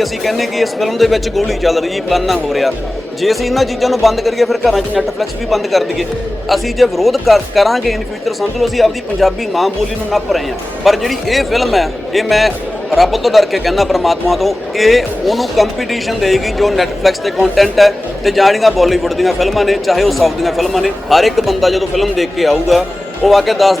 ਕਿ ਅਸੀਂ ਕਹਿੰਨੇ ਕਿ ਇਸ ਫਿਲਮ ਦੇ ਵਿੱਚ ਗੋਲੀ ਚੱਲ ਰਹੀ ਹੈ ਫਲਾਨਾ ਹੋ ਰਿਹਾ। ਜੇ ਅਸੀਂ ਇਹਨਾਂ ਚੀਜ਼ਾਂ ਨੂੰ ਬੰਦ ਕਰੀਏ, ਫਿਰ ਘਰਾਂ 'ਚ ਨੈਟਫਲਿਕਸ ਵੀ ਬੰਦ ਕਰ ਦਈਏ। ਅਸੀਂ ਜੇ ਵਿਰੋਧ ਕਰ- ਕਰਾਂਗੇ ਇਨ ਫਿਊਚਰ ਸਮਝ ਲਓ ਅਸੀਂ ਆਪਦੀ ਪੰਜਾਬੀ ਮਾਂ ਬੋਲੀ ਨੂੰ ਨੱਪ ਰਹੇ ਹਾਂ। ਪਰ ਜਿਹੜੀ ਇਹ ਫਿਲਮ ਹੈ, ਇਹ ਮੈਂ ਰੱਬ ਤੋਂ ਡਰ ਕੇ ਕਹਿੰਦਾ ਪ੍ਰਮਾਤਮਾ ਤੋਂ, ਇਹ ਉਹਨੂੰ ਕੰਪੀਟੀਸ਼ਨ ਦੇਗੀ ਜੋ ਨੈਟਫਲਿਕਸ ਤੇ ਕੰਟੈਂਟ ਹੈ ਤੇ ਜਿਹੜੀਆਂ ਬਾਲੀਵੁੱਡ ਦੀਆਂ ਫਿਲਮਾਂ ਨੇ, ਚਾਹੇ ਉਹ ਸਾਊਥ ਦੀਆਂ ਫਿਲਮਾਂ ਨੇ। ਹਰ ਇੱਕ ਬੰਦਾ ਜਦੋਂ ਫਿਲਮ ਦੇਖ ਕੇ ਆਊਗਾ ਉਹ ਆ ਕੇ 10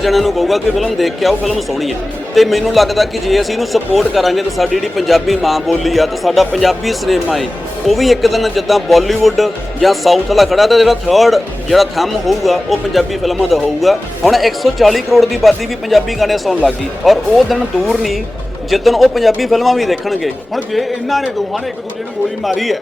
ਜਣਿਆਂ ਨੂੰ ਕਹੂਗਾ ਕਿ ਫਿਲਮ ਦੇਖ ਕੇ ਆਓ, ਫਿਲਮ ਸੋਹਣੀ ਹੈ। ਤੇ ਮੈਨੂੰ ਲੱਗਦਾ ਕਿ ਜੇ ਅਸੀਂ ਇਹਨੂੰ ਸਪੋਰਟ ਕਰਾਂਗੇ ਤਾਂ ਸਾਡੀ ਜਿਹੜੀ ਪੰਜਾਬੀ ਮਾਂ ਬੋਲੀ ਆ, ਤੇ ਸਾਡਾ ਪੰਜਾਬੀ ਸਿਨੇਮਾ ਹੈ ਉਹ ਵੀ ਇੱਕ ਦਿਨ ਜਿੱਦਾਂ ਬਾਲੀਵੁੱਡ ਜਾਂ ਸਾਊਥ ਵਾਲਾ ਖੜਾ, ਤਾਂ ਜਿਹੜਾ ਥਰਡ ਜਿਹੜਾ ਥੰਮ ਹੋਊਗਾ, ਉਹ ਪੰਜਾਬੀ ਫਿਲਮਾਂ ਦਾ ਹੋਊਗਾ। ਹੁਣ 140 ਕਰੋੜ ਦੀ ਆਬਾਦੀ ਵੀ ਪੰਜਾਬੀ ਗਾਣੇ ਸੁਣਨ ਲੱਗੀ ਔਰ ਉਹ ਦਿਨ ਦੂਰ ਨਹੀਂ, ਜਿੱਦਣ ਉਹ ਪੰਜਾਬੀ ਫਿਲਮਾਂ ਵੀ ਦੇਖਣਗੇ। ਹੁਣ ਜੇ ਇਹਨਾਂ ਨੇ ਦੋਹਾਂ ਨੇ ਇੱਕ ਦੂਜੇ ਨੂੰ ਗੋਲੀ ਮਾਰੀ ਹੈ,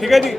ਠੀਕ ਹੈ ਜੀ?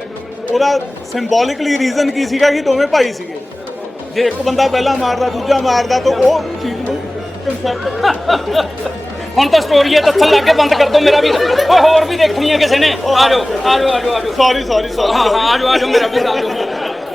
ਉਹਦਾ ਸਿੰਬੋਲਿਕਲੀ ਰੀਜ਼ਨ ਕੀ ਸੀਗਾ ਕਿ ਦੋਵੇਂ ਭਾਈ ਸੀਗੇ? ਜੇ ਇੱਕ ਬੰਦਾ ਪਹਿਲਾਂ ਮਾਰਦਾ ਦੂਜਾ ਮਾਰਦਾ ਤਾਂ ਉਹ ਚੀਜ਼ ਨੂੰ ਕਨਸੈਪਟ ਹੁਣ ਤਾਂ ਸਟੋਰੀ ਹੈ ਦੱਸਣ ਲੱਗ ਕੇ ਬੰਦ ਕਰ ਦੋ ਮੇਰਾ ਵੀ। ਓਏ ਹੋਰ ਵੀ ਦੇਖਣੀ ਹੈ ਕਿਸੇ ਨੇ। ਆ ਜਾਓ ਆ ਜਾਓ ਆ ਜਾਓ ਆ ਜਾਓ। ਸੌਰੀ ਸੌਰੀ ਹਾਂ ਸੌਰੀ ਹਾਂ ਆ ਜਾਓ ਆ ਜਾਓ ਮੇਰਾ ਵੀ ਆ ਜਾਓ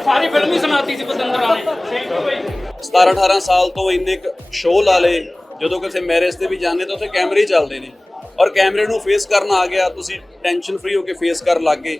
ਸਾਰੀ ਫਿਲਮ ਹੀ ਸੁਣਾਤੀ ਸੀ ਪਤੰਦਰਾ ਨੇ। ਥੈਂਕ ਯੂ ਬਾਈ। 17 18 ਸਾਲ ਤੋਂ ਇੰਨੇ ਸ਼ੋਅ ਲਾ ਲਏ ਜਦੋਂ ਕਿਸੇ ਮੈਰਿਜ ਤੇ ਵੀ ਜਾਂਦੇ ਤਾਂ ਉੱਥੇ ਕੈਮਰੇ ਹੀ ਚੱਲਦੇ ਨੇ। ਔਰ ਕੈਮਰੇ ਨੂੰ ਫੇਸ ਕਰਨਾ ਆ ਗਿਆ ਤੁਸੀਂ ਟੈਨਸ਼ਨ ਫ੍ਰੀ ਹੋ ਕੇ ਫੇਸ ਕਰਨ ਲੱਗ ਗਏ।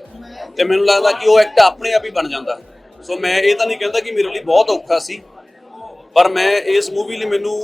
ਤੇ ਮੈਨੂੰ ਲੱਗਦਾ ਕਿ ਉਹ ਐਕਟ ਆਪਣੇ ਆਪ ਹੀ ਬਣ ਜਾਂਦਾ। ਸੋ ਮੈਂ ਇਹ ਤਾਂ ਨਹੀਂ ਕਹਿੰਦਾ ਕਿ ਮੇਰੇ ਲਈ ਬਹੁਤ ਔਖਾ ਸੀ ਪਰ ਮੈਂ ਇਸ ਮੂਵੀ ਲਈ ਮੈਨੂੰ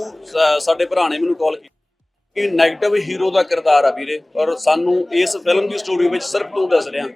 ਸਾਡੇ ਭਰਾ ਨੇ ਮੈਨੂੰ ਕਾਲ ਕੀਤੀ ਕਿ 네ਗੇਟਿਵ ਹੀਰੋ ਦਾ ਕਿਰਦਾਰ ਆ ਵੀਰੇ। ਔਰ ਸਾਨੂੰ ਇਸ ਫਿਲਮ ਦੀ ਸਟੋਰੀ ਵਿੱਚ ਸਿਰਫ ਤੂੰ ਦੱਸ ਰਿਹਾ।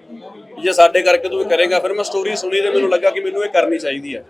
ਜੇ ਸਾਡੇ ਕਰਕੇ ਤੂੰ ਕਰੇਗਾ ਫਿਰ ਮੈਂ ਸਟੋਰੀ ਸੁਣੀ ਤੇ ਮੈਨੂੰ ਲੱਗਾ ਕਿ ਮੈਨੂੰ ਇਹ ਕਰਨੀ ਚਾਹੀਦੀ ਹੈ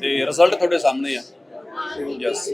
ਤੇ ਰਿਜ਼ਲਟ ਤੁਹਾਡੇ ਸਾਹਮਣੇ ਆ। ਯੈਸ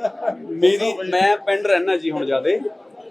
ਮੇਰੀ ਮੈਂ ਪਿੰਡ ਰਹਿਣਾ ਜੀ ਹੁਣ ਜਿਆਦੇ।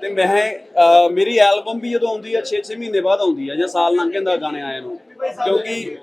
ਤੇ ਮੈਂ ਅਹ, ਮੇਰੀ ਐਲਬਮ ਵੀ ਜਦੋਂ ਆਉਂਦੀ ਆ 6-6 ਮਹੀਨੇ ਬਾਅਦ ਆਉਂਦੀ ਆ ਜਾਂ ਸਾਲ ਲੰਘ ਜਾਂਦਾ ਗਾਣੇ ਆਏ ਨੂੰ। ਕਿਉਂਕਿ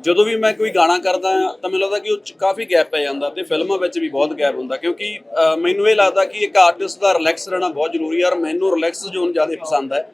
ਜਦੋਂ ਵੀ ਮੈਂ ਕੋਈ ਗਾਣਾ ਕਰਦਾ ਹਾਂ ਤਾਂ ਮੈਨੂੰ ਲੱਗਦਾ ਕਿ ਉਹ 'ਚ ਕਾਫੀ ਗੈਪ ਪੈ ਜਾਂਦਾ ਤੇ ਫਿਲਮਾਂ ਵਿੱਚ ਵੀ ਬਹੁਤ ਗੈਪ ਹੁੰਦਾ। ਕਿਉਂਕਿ ਅਹ, ਮੈਨੂੰ ਇਹ ਲੱਗਦਾ ਕਿ ਇੱਕ ਆਰਟਿਸਟ ਦਾ ਰਿਲੈਕਸ ਰਹਿਣਾ ਬਹੁਤ ਜ਼ਰੂਰੀ ਹੈ ਔਰ ਮੈਨੂੰ ਰਿਲੈਕਸ ਜ਼ੋਨ ਜ਼ਿਆਦਾ ਪਸੰਦ ਹੈ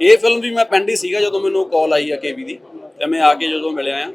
ਇਹ ਫਿਲਮ ਵੀ ਮੈਂ ਪਿੰਡ ਹੀ ਸੀਗਾ ਜਦੋਂ ਮੈਨੂੰ ਕਾਲ ਆਈ ਆ ਕੇਵੀ ਦੀ ਤੇ ਮੈਂ ਆ ਕੇ ਜਦੋਂ ਮਿਲਿਆ ਆ।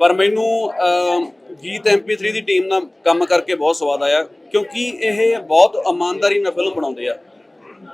ਪਰ ਮੈਨੂੰ ਅਮ, ਗੀਤ MP3 ਦੀ ਟੀਮ ਨਾਲ ਕੰਮ ਕਰਕੇ ਬਹੁਤ ਸਵਾਦ ਆਇਆ ਕਿਉਂਕਿ ਇਹ ਬਹੁਤ ਇਮਾਨਦਾਰੀ ਨਾਲ ਫਿਲਮ ਬਣਾਉਂਦੇ ਆ।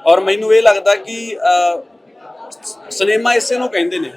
ਔਰ ਮੈਨੂੰ ਇਹ ਲੱਗਦਾ ਕਿ ਸਿਨੇਮਾ ਇਸੇ ਨੂੰ ਕਹਿੰਦੇ ਨੇ।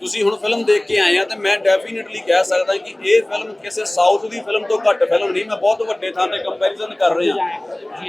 ਤੁਸੀਂ ਹੁਣ ਫਿਲਮ ਦੇਖ ਕੇ ਆਏ ਆ ਤੇ ਮੈਂ ਡੈਫੀਨਿਟਲੀ ਕਹਿ ਸਕਦਾ ਕਿ ਇਹ ਫਿਲਮ ਕਿਸੇ ਸਾਊਥ ਦੀ ਫਿਲਮ ਤੋਂ ਘੱਟ ਫਿਲਮ ਨਹੀਂ, ਮੈਂ ਬਹੁਤ ਵੱਡੇ ਥਾਂ ਤੇ ਕੰਪੈਰੀਜ਼ਨ ਕਰ ਰਿਹਾ।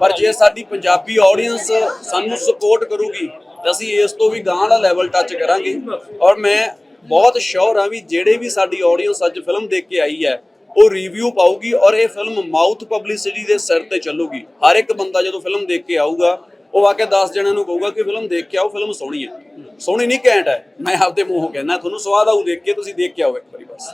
ਪਰ ਜੇ ਸਾਡੀ ਪੰਜਾਬੀ ਆਡੀਅנס ਸਾਨੂੰ ਸਪੋਰਟ ਕਰੂਗੀ, ਤਾਂ ਅਸੀਂ ਇਸ ਤੋਂ ਵੀ ਗਾਂ ਦਾ ਲੈਵਲ ਟੱਚ ਕਰਾਂਗੇ। ਔਰ ਮੈਂ ਬਹੁਤ ਸ਼ੋਰ ਆ ਵੀ ਜਿਹੜੇ ਵੀ ਸਾਡੀ ਆਡੀਅנס ਅੱਜ ਫਿਲਮ ਦੇਖ ਕੇ ਆਈ ਹੈ, ਉਹ ਰਿਵਿਊ ਪਾਊਗੀ ਔਰ ਇਹ ਫਿਲਮ ਮਾਊਥ ਪਬਲਿਸਿਟੀ ਦੇ ਸਿਰ ਤੇ ਚੱਲੂਗੀ। ਹਰ ਇੱਕ ਬੰਦਾ ਜਦੋਂ ਫਿਲਮ ਦੇਖ ਕੇ ਆਊਗਾ ਉਹ ਆ ਕੇ 10 ਜਣਿਆਂ ਨੂੰ ਕਹੂਗਾ ਕਿ ਫਿਲਮ ਦੇਖ ਕੇ ਆਓ ਫਿਲਮ ਸੋਹਣੀ ਹੈ। ਸੋਹਣੀ ਨਹੀਂ ਘੈਂਟ ਹੈ। ਮੈਂ ਆਪਦੇ ਮੂੰਹੋਂ ਕਹਿਣਾ ਤੁਹਾਨੂੰ ਸਵਾਦ ਆਊ ਦੇਖ ਕੇ ਤੁਸੀਂ ਦੇਖ ਕੇ ਆਓ ਇੱਕ ਵਾਰੀ ਬਸ।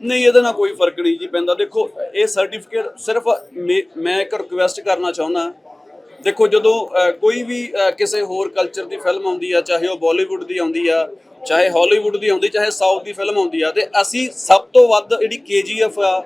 ਨਹੀਂ ਇਹਦੇ ਨਾਲ ਕੋਈ ਫ਼ਰਕ ਨਹੀਂ ਜੀ ਪੈਂਦਾ। ਦੇਖੋ ਇਹ ਸਰਟੀਫਿਕੇਟ ਸਿਰਫ ਮੈਂ ਇੱਕ ਰਿਕੁਐਸਟ ਕਰਨਾ ਚਾਹੁੰਦਾ। ਦੇਖੋ ਜਦੋਂ ਅਹ, ਕੋਈ ਵੀ ਕਿਸੇ ਹੋਰ ਕਲਚਰ ਦੀ ਫਿਲਮ ਆਉਂਦੀ ਆ ਚਾਹੇ ਉਹ ਬਾਲੀਵੁੱਡ ਦੀ ਆਉਂਦੀ ਆ ਚਾਹੇ ਹਾਲੀਵੁੱਡ ਦੀ ਆਉਂਦੀ ਚਾਹੇ ਸਾਊਥ ਦੀ ਫਿਲਮ ਆਉਂਦੀ ਆ ਤੇ ਅਸੀਂ ਸਭ ਤੋਂ ਵੱਧ ਜਿਹੜੀ ਕੇਜੀਐਫ ਆ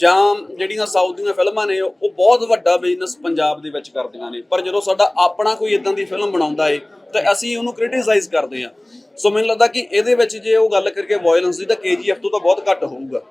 ਜਾਂ ਜਿਹੜੀਆਂ ਸਾਊਥ ਦੀਆਂ ਫਿਲਮਾਂ ਨੇ, ਉਹ ਬਹੁਤ ਵੱਡਾ ਬਿਜ਼ਨਸ ਪੰਜਾਬ ਦੇ ਵਿੱਚ ਕਰਦੀਆਂ ਨੇ। ਪਰ ਜਦੋਂ ਸਾਡਾ ਆਪਣਾ ਕੋਈ ਇਦਾਂ ਦੀ ਫਿਲਮ ਬਣਾਉਂਦਾ ਏ, ਤਾਂ ਅਸੀਂ ਉਹਨੂੰ ਕ੍ਰਿਟਿਸਾਈਜ਼ ਕਰਦੇ ਆ ਸੋ ਮੈਨੂੰ ਲੱਗਦਾ ਕਿ ਇਹਦੇ ਵਿੱਚ ਜੇ ਉਹ ਗੱਲ ਕਰੀਏ ਵਾਇਲੈਂਸ ਦੀ, ਤਾਂ ਕੇਜੀਐਫ ਤੋਂ ਤਾਂ ਬਹੁਤ ਘੱਟ ਹੋਊਗਾ।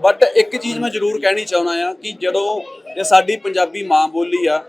ਬਟ ਇੱਕ ਚੀਜ਼ ਮੈਂ ਜ਼ਰੂਰ ਕਹਿਣੀ ਚਾਹੁੰਦਾ ਆ ਕਿ ਜਦੋਂ ਇਹ ਸਾਡੀ ਪੰਜਾਬੀ ਮਾਂ ਬੋਲੀ ਆ,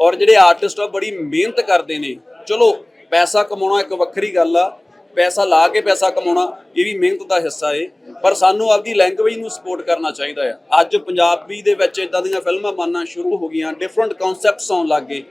ਔਰ ਜਿਹੜੇ ਆਰਟਿਸਟ ਆ ਬੜੀ ਮਿਹਨਤ ਕਰਦੇ ਨੇ। ਚਲੋ, ਪੈਸਾ ਕਮਾਉਣਾ ਇੱਕ ਵੱਖਰੀ ਗੱਲ ਆ ਪੈਸਾ ਲਾ ਕੇ ਪੈਸਾ ਕਮਾਉਣਾ, ਇਹ ਵੀ ਮਿਹਨਤ ਦਾ ਹਿੱਸਾ ਏ। ਪਰ ਸਾਨੂੰ ਆਪਦੀ ਲੈਂਗੁਏਜ ਨੂੰ ਸਪੋਰਟ ਕਰਨਾ ਚਾਹੀਦਾ ਹੈ ਅੱਜ ਪੰਜਾਬੀ ਦੇ ਵਿੱਚ ਇਦਾਂ ਦੀਆਂ ਫਿਲਮਾਂ ਬਣਨਾ ਸ਼ੁਰੂ ਹੋ ਗਈਆਂ ਡਿਫਰੈਂਟ ਕਨਸੈਪਟਸ ਆਉਣ ਲੱਗ ਗਏ।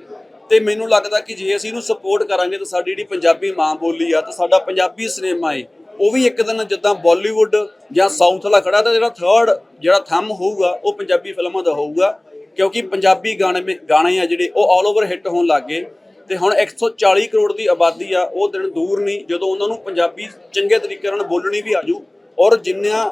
ਤੇ ਮੈਨੂੰ ਲੱਗਦਾ ਕਿ ਜੇ ਅਸੀਂ ਇਹਨੂੰ ਸਪੋਰਟ ਕਰਾਂਗੇ ਤਾਂ ਸਾਡੀ ਜਿਹੜੀ ਪੰਜਾਬੀ ਮਾਂ ਬੋਲੀ ਆ, ਤਾਂ ਸਾਡਾ ਪੰਜਾਬੀ ਸਿਨੇਮਾ ਏ। ਉਹ ਵੀ ਇੱਕ ਦਿਨ ਜਿੱਦਾਂ ਬਾਲੀਵੁੱਡ ਜਾਂ ਸਾਊਥ ਵਾਲਾ ਖੜਾ, ਤਾਂ ਜਿਹੜਾ ਥਰਡ ਜਿਹੜਾ ਥੰਮ ਹੋਊਗਾ, ਉਹ ਪੰਜਾਬੀ ਫਿਲਮਾਂ ਦਾ ਹੋਊਗਾ। ਕਿਉਂਕਿ ਪੰਜਾਬੀ ਗਾਣੇ ਮੇ- ਗਾਣੇ ਆ ਜਿਹੜੇ, ਉਹ ਆਲ ਓਵਰ ਹਿੱਟ ਹੋਣ ਲੱਗ ਗਏ। ਤੇ ਹੁਣ 140 ਕਰੋੜ ਦੀ ਆਬਾਦੀ ਆ ਉਹ ਦਿਨ ਦੂਰ ਨਹੀਂ ਜਦੋਂ ਉਹਨਾਂ ਨੂੰ ਪੰਜਾਬੀ ਚੰਗੇ ਤਰੀਕੇ ਨਾਲ ਬੋਲਣੀ ਵੀ ਆਜੂ ਔਰ ਜਿੰਨਾ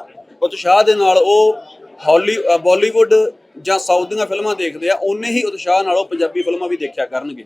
ਉਤਸ਼ਾਹ ਦੇ ਨਾਲ ਉਹ ਹਾਲੀ ਬਾਲੀਵੁੱਡ ਜਾਂ ਸਾਊਥ ਦੀਆਂ ਫਿਲਮਾਂ ਦੇਖਦੇ ਆ ਉਨੇ ਹੀ ਉਤਸ਼ਾਹ ਨਾਲ ਉਹ ਪੰਜਾਬੀ ਫਿਲਮਾਂ ਵੀ ਦੇਖਿਆ ਕਰਨਗੇ।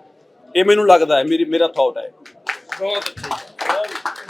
ਇਹ ਮੈਨੂੰ ਲੱਗਦਾ ਹੈ ਮੇਰੀ ਮੇਰਾ ਥਾਟ ਹੈ। ਬਹੁਤ ਅੱਛੀ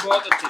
ਬਹੁਤ ਅੱਛੀ।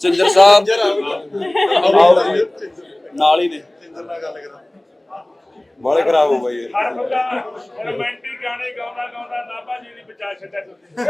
ਸਿੰਜਰ ਸਾਹਿਬ। ਨਾਲ। ਹੀ ਨੇ। ਬਾਲੇ ਖਰਾਬ ਹੋ ਬਾਈ ਹਰ ਬੰਦਾ ਰੋਮਾਂਟਿਕ ਗਾਣੇ ਗਾਉਂਦਾ ਗਾਉਂਦਾ ਨਾਭਾ ਜੀ ਦੀ ਬਚਾ ਛੱਡਿਆ ਤੁਸੀਂ।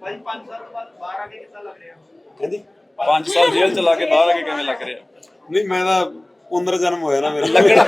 ਭਾਈ 5 ਸਾਲ ਤੋਂ ਬਾਅਦ ਬਾਹਰ ਆ ਕੇ ਕਿੱਦਾਂ ਲੱਗ ਰਿਹਾ? ਕਹਿੰਦੀ? 5 ਸਾਲ ਜੇਲ੍ਹ ਚ ਲਾ ਕੇ ਬਾਹਰ ਆ ਕੇ ਕਿਵੇਂ ਲੱਗ ਰਿਹਾ? ਨਹੀਂ ਮੈਂ ਤਾਂ ਪੁਨਰ ਜਨਮ ਹੋਇਆ ਨਾ ਮੇਰਾ। ਲੱਗਣਾ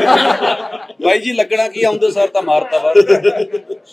ਬਾਈ ਜੀ ਲੱਗਣਾ ਕੀ? ਆਉਂਦੇ ਸਰ ਤਾਂ ਮਾਰਤਾ ਬਾਹਰ।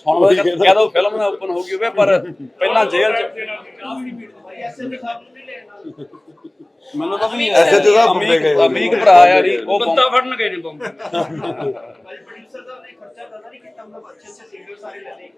ਹੁਣ ਉਹ ਕਹਿ ਦੋ ਫਿਲਮ ਨਾ ਓਪਨ ਹੋ ਗਈ ਹੋਵੇ ਪਰ ਪਹਿਲਾਂ ਜੇਲ੍ਹ ਚ ਭਾਈ ਐਸਐਸ ਸਾਹਿਬ ਨੂੰ ਨਹੀਂ ਲੈਣਾ ਮੈਨੂੰ ਤਾਂ ਵੀ ਐਸੇ ਤੇ ਤਾਂ ਬੰਦੇ ਗਏ। ਅਮੀਕ ਭਰਾ ਆ ਜੀ ਉਹ ਬੰਦਾ ਫੜਨ ਗਏ ਨੇ ਬੰਬ। ਨਹੀਂ ਕੀਤਾ ਮਤਲਬ ਅੱਛੇ ਅੱਛੇ ਸਿੰਗਰ ਸਾਰੇ ਲੈ ਲਏ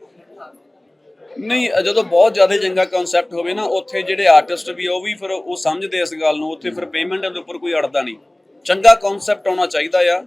ਨਹੀਂ ਅ, ਜਦੋਂ ਬਹੁਤ ਜ਼ਿਆਦਾ ਚੰਗਾ ਕਨਸੈਪਟ ਹੋਵੇ ਨਾ ਉੱਥੇ ਜਿਹੜੇ ਆਰਟਿਸਟ ਵੀ ਉਹ ਵੀ ਫਿਰ ਉਹ ਸਮਝਦੇ ਇਸ ਗੱਲ ਨੂੰ ਉੱਥੇ ਫਿਰ ਪੇਮੈਂਟ ਦੇ ਉੱਪਰ ਕੋਈ ਅੜਦਾ ਨਹੀਂ। ਚੰਗਾ ਕਨਸੈਪਟ ਆਉਣਾ ਚਾਹੀਦਾ ਆ।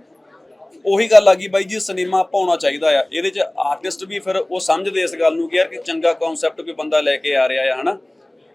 ਉਹੀ ਗੱਲ ਆ ਗਈ ਬਾਈ ਜੀ ਸਿਨੇਮਾ ਪਾਉਣਾ ਚਾਹੀਦਾ ਆ। ਇਹਦੇ ਚ ਆਰਟਿਸਟ ਵੀ ਫਿਰ ਉਹ ਸਮਝਦੇ ਇਸ ਗੱਲ ਨੂੰ ਕਿ ਯਾਰ ਕਿ ਚੰਗਾ ਕਨਸੈਪਟ ਕੋਈ ਬੰਦਾ ਲੈ ਕੇ ਆ ਰਿਹਾ ਆ ਹਨਾ?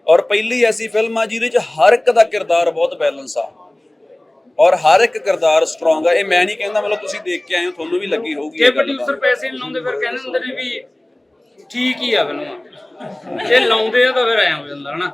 ਔਰ ਪਹਿਲੀ ਐਸੀ ਫਿਲਮ ਆ ਜਿਹਦੇ ਚ ਹਰ ਇੱਕ ਦਾ ਕਿਰਦਾਰ ਬਹੁਤ ਬੈਲੈਂਸ ਆ। ਔਰ ਹਰ ਇੱਕ ਕਿਰਦਾਰ ਸਟਰੋਂਗ ਆ। ਇਹ ਮੈਂ ਨਹੀਂ ਕਹਿੰਦਾ ਮਤਲਬ ਤੁਸੀਂ ਦੇਖ ਕੇ ਆਏ ਹੋ ਤੁਹਾਨੂੰ ਵੀ ਲੱਗੀ ਹੋਊਗੀ ਜੇ ਇਹ ਗੱਲ ਪ੍ਰੋਡਿਊਸਰ। ਪੈਸੇ ਨਹੀਂ ਲਾਉਂਦੇ ਫਿਰ ਕਹਿੰਦੇ ਹੁੰਦੇ ਨੇ ਵੀ ਠੀਕ ਹੀ ਆ ਫਿਲਮ। ਜੇ ਲਾਉਂਦੇ ਆ ਤਾਂ ਫਿਰ ਐਂ ਹੋ ਜਾਂਦਾ ਹਨਾ?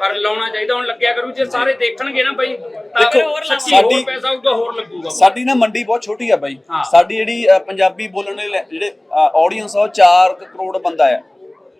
ਪਰ ਲਾਉਣਾ ਚਾਹੀਦਾ ਹੁਣ ਲੱਗਿਆ ਕਰੂ ਜੇ ਸਾਰੇ ਦੇਖਣਗੇ ਨਾ ਬਈ ਤਾਂ ਦੇਖੋ, ਹੋਰ ਲੱਗੀ ਸਾਡੀ- ਹੋਰ ਪੈਸਾ ਆਊਗਾ ਹੋਰ ਲੱਗੂਗਾ। ਸਾਡੀ ਨਾ ਮੰਡੀ ਬਹੁਤ ਛੋਟੀ ਆ ਬਾਈ। ਹਾਂ। ਸਾਡੀ ਜਿਹੜੀ ਅ, ਪੰਜਾਬੀ ਬੋਲਣ ਵਾਲੇ ਲੈ- ਜਿਹੜੇ ਆਡੀਅנס ਆ ਉਹ 4 ਕਰੋੜ ਬੰਦਾ ਆ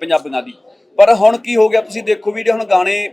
ਪੰਜਾਬੀਆਂ ਦੀ। ਪਰ ਹੁਣ ਕੀ ਹੋ ਗਿਆ? ਤੁਸੀਂ ਦੇਖੋ ਵੀ ਜਿਹੜੇ ਹੁਣ ਗਾਣੇ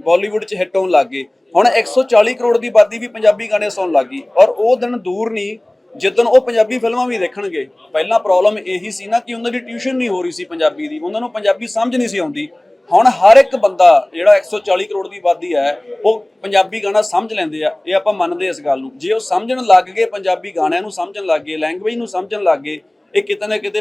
ਬਾਲੀਵੁੱਡ 'ਚ ਹਿੱਟ ਹੋਣ ਲੱਗ ਗਏ। ਹੁਣ 140 ਕਰੋੜ ਦੀ ਆਬਾਦੀ ਵੀ ਪੰਜਾਬੀ ਗਾਣੇ ਸੁਣਨ ਲੱਗ ਗਈ। ਔਰ ਉਹ ਦਿਨ ਦੂਰ ਨਹੀਂ, ਜਿੱਦਣ ਉਹ ਪੰਜਾਬੀ ਫਿਲਮਾਂ ਵੀ ਦੇਖਣਗੇ। ਪਹਿਲਾਂ ਪ੍ਰੋਬਲਮ ਇਹੀ ਸੀ ਨਾ ਕਿ ਉਹਨਾਂ ਦੀ ਟਿਊਸ਼ਨ ਨਹੀਂ ਹੋ ਰਹੀ ਸੀ ਪੰਜਾਬੀ ਦੀ। ਉਹਨਾਂ ਨੂੰ ਪੰਜਾਬੀ ਸਮਝ ਨਹੀਂ ਸੀ ਆਉਂਦੀ। ਹੁਣ ਹਰ ਇੱਕ ਬੰਦਾ, ਜਿਹੜਾ 140 ਕਰੋੜ ਦੀ ਆਬਾਦੀ ਹੈ, ਉਹ ਪੰਜਾਬੀ ਗਾਣਾ ਸਮਝ ਲੈਂਦੇ ਆ। ਇਹ ਆਪਾਂ ਮੰਨਦੇ ਇਸ ਗੱਲ ਨੂੰ। ਜੇ ਉਹ ਸਮਝਣ ਲੱਗ ਗਏ, ਪੰਜਾਬੀ ਗਾਣਿਆਂ ਨੂੰ ਸਮਝਣ ਲੱਗ ਗਏ ਲੈਂਗੁਏਜ ਨੂੰ ਸਮਝਣ ਲੱਗ ਗਏ ਇਹ ਕਿਤੇ ਨਾ ਕਿਤੇ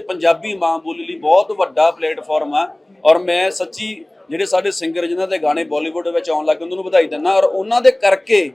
ਪੰਜਾਬੀ ਮਾਂ ਬੋਲੀ ਲਈ ਬਹੁਤ ਵੱਡਾ ਪਲੇਟਫਾਰਮ ਆ। ਔਰ ਮੈਂ ਸੱਚੀ ਜਿਹੜੇ ਸਾਡੇ ਸਿੰਗਰ ਜਿਨ੍ਹਾਂ ਦੇ ਗਾਣੇ ਬਾਲੀਵੁੱਡ ਵਿੱਚ ਆਉਣ ਲੱਗੇ ਉਹਨਾਂ ਨੂੰ ਵਧਾਈ ਦਿੰਦਾ। ਔਰ ਉਹਨਾਂ ਦੇ ਕਰਕੇ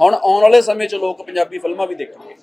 ਹੁਣ ਆਉਣ ਵਾਲੇ ਸਮੇਂ 'ਚ ਲੋਕ ਪੰਜਾਬੀ ਫਿਲਮਾਂ ਵੀ ਦੇਖਣਗੇ।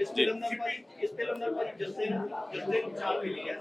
ਇਸ ਫਿਲਮ ਦਾ ਭਾਈ ਇਸ ਫਿਲਮ ਦਾ ਭਾਈ ਜੱਸੇ ਨੂੰ ਜੱਸੇ ਨੂੰ ਚਾਲ ਮਿਲੀ ਹੈ।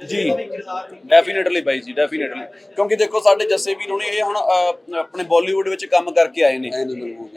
ਜੱਸੇ ਜੀ। ਡੈਫੀਨਿਟਲੀ ਬਾਈ ਜੀ ਡੈਫੀਨਿਟਲੀ ਕਿਉਂਕਿ ਦੇਖੋ ਸਾਡੇ ਜੱਸੇ ਵੀਰ ਹੁਣੇ ਇਹ ਹੁਣ ਅਹ, ਆਪਣੇ ਬਾਲੀਵੁੱਡ ਵਿੱਚ ਕੰਮ ਕਰਕੇ ਆਏ ਨੇ।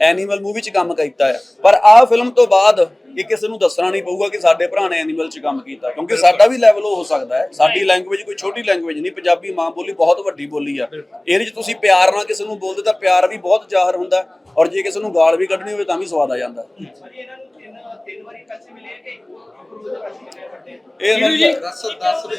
ਐਨੀਮਲ ਮੂਵੀ 'ਚ ਕੰਮ ਕੀਤਾ ਹੈ ਪਰ ਆਹ ਫਿਲਮ ਤੋਂ ਬਾਅਦ ਇਹ ਕਿਸੇ ਨੂੰ ਦੱਸਣਾ ਨਹੀਂ ਪਊਗਾ ਕਿ ਸਾਡੇ ਭਰਾ ਨੇ ਐਨੀਮਲ 'ਚ ਕੰਮ ਕੀਤਾ। ਕਿਉਂਕਿ ਸਾਡਾ ਵੀ ਲੈਵਲ ਉਹ ਹੋ ਸਕਦਾ ਹੈ। ਸਾਡੀ ਲੈਂਗੁਏਜ ਕੋਈ ਛੋਟੀ ਲੈਂਗੁਏਜ ਨਹੀਂ। ਪੰਜਾਬੀ ਮਾਂ ਬੋਲੀ ਬਹੁਤ ਵੱਡੀ ਬੋਲੀ ਆ। ਇਹਦੇ 'ਚ ਤੁਸੀਂ ਪਿਆਰ ਨਾਲ ਕਿਸੇ ਨੂੰ ਬੋਲਦੇ ਤਾਂ ਪਿਆਰ ਵੀ ਬਹੁਤ ਜ਼ਾਹਰ ਹੁੰਦਾ। ਔਰ ਜੇ ਕਿਸੇ ਨੂੰ ਗਾਲ ਵੀ ਕੱਢਣੀ ਹੋਵੇ ਤਾਂ ਵੀ ਸਵਾਦ ਆ ਜਾਂਦਾ। ਭਾਜੀ ਇਹਨਾਂ ਨੂੰ ਤਿੰਨ ਤਿੰਨ ਵਾਰੀ ਪੈਸੇ ਮਿਲੇ ਕਿ ਅਪਰੂਵਲ ਦੇ ਪੈਸੇ ਮਿਲੇ ਵੱਡੇ ਇਹ ਵੀਰੂ ਜੀ,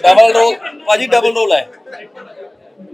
ਡਬਲ ਰੋਲ ਭਾਜੀ ਡਬਲ ਰੋਲ ਹੈ।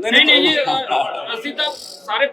ਨਹੀਂ ਨਹੀਂ ਜੀ ਅਸੀਂ ਤਾਂ ਸਾਰੇ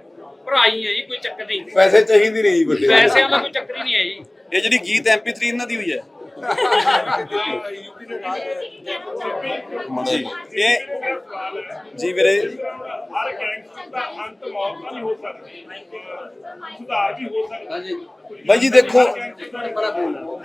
ਭਰਾ ਹੀ ਆ ਜੀ ਕੋਈ ਚੱਕਰ ਨਹੀਂ। ਪੈਸੇ ਚਾਹੀਦੇ ਨਹੀਂ ਜੀ ਵੱਡੇ। ਪੈਸਿਆਂ ਦਾ ਕੋਈ ਚੱਕਰ ਹੀ ਨਹੀਂ ਹੈ ਜੀ। ਇਹ ਜਿਹੜੀ ਗੀਤ MP3 ਇਹਨਾਂ ਦੀ ਹੋਈ ਹੈ। ਜੀ ਇਹ ਜੀ ਵੀਰੇ ਹਰ ਗੈਂਗਸਟਰ ਦਾ ਅੰਤ ਮੌਤ ਨਾਲ ਹੀ ਹੋ ਸਕਦੀ। ਸੁਧਾਰ ਵੀ ਹੋ ਸਕਦਾ। ਬਾਈ ਜੀ ਦੇਖੋ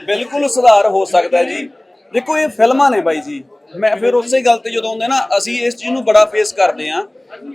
ਬਿਲਕੁਲ ਸੁਧਾਰ ਹੋ ਸਕਦਾ ਹੈ ਜੀ। ਦੇਖੋ ਇਹ ਫਿਲਮਾਂ ਨੇ ਬਾਈ ਜੀ। ਮੈਂ ਫਿਰ ਉਸੇ ਗੱਲ ਤੇ ਜਦੋਂ ਆਉਂਦੇ ਨਾ ਅਸੀਂ ਇਸ ਚੀਜ਼ ਨੂੰ ਬੜਾ ਫੇਸ ਕਰਦੇ ਆ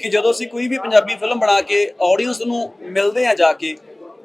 ਕਿ ਜਦੋਂ ਅਸੀਂ ਕੋਈ ਵੀ ਪੰਜਾਬੀ ਫਿਲਮ ਬਣਾ ਕੇ ਆਡੀਅנס ਨੂੰ ਮਿਲਦੇ ਆ ਜਾ ਕੇ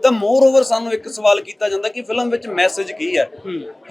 ਤਾਂ ਮੋਰ ਓਵਰ ਸਾਨੂੰ ਇੱਕ ਸਵਾਲ ਕੀਤਾ ਜਾਂਦਾ ਕਿ ਫਿਲਮ ਵਿੱਚ ਮੈਸੇਜ ਕੀ ਹੈ?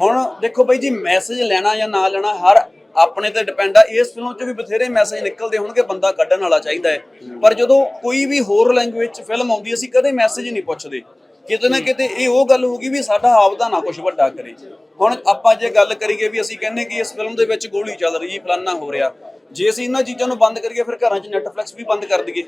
ਹੁਣ ਦੇਖੋ ਬਾਈ ਜੀ ਮੈਸੇਜ ਲੈਣਾ ਜਾਂ ਨਾ ਲੈਣਾ ਹਰ ਆਪਣੇ ਤੇ ਡਿਪੈਂਡ ਆ, ਇਸ ਫਿਲਮ 'ਚ ਵੀ ਬਥੇਰੇ ਮੈਸੇਜ ਨਿਕਲਦੇ ਹੋਣਗੇ, ਬੰਦਾ ਕੱਢਣ ਵਾਲਾ ਚਾਹੀਦਾ ਹੈ। ਪਰ ਜਦੋਂ ਕੋਈ ਵੀ ਹੋਰ ਲੈਂਗੁਏਜ 'ਚ ਫਿਲਮ ਆਉਂਦੀ, ਅਸੀਂ ਕਦੇ ਮੈਸੇਜ ਨਹੀਂ ਪੁੱਛਦੇ। ਕਿਤੇ ਨਾ ਕਿਤੇ ਇਹ ਉਹ ਗੱਲ ਹੋਊਗੀ ਵੀ ਸਾਡਾ ਆਪਦਾ ਨਾ ਕੁਝ ਵੱਡਾ ਕਰੇ। ਹੁਣ ਆਪਾਂ ਜੇ ਗੱਲ ਕਰੀਏ ਵੀ ਅਸੀਂ ਕਹਿੰਨੇ ਕਿ ਇਸ ਫਿਲਮ ਦੇ ਵਿੱਚ ਗੋਲੀ ਚੱਲ ਰਹੀ, ਫਲਾਨਾ ਹੋ ਰਿਹਾ। ਜੇ ਅਸੀਂ ਇਹਨਾਂ ਚੀਜ਼ਾਂ ਨੂੰ ਬੰਦ ਕਰੀਏ, ਫਿਰ ਘਰਾਂ 'ਚ ਨੈਟਫਲਿਕਸ ਵੀ ਬੰਦ ਕਰ ਦਈਏ।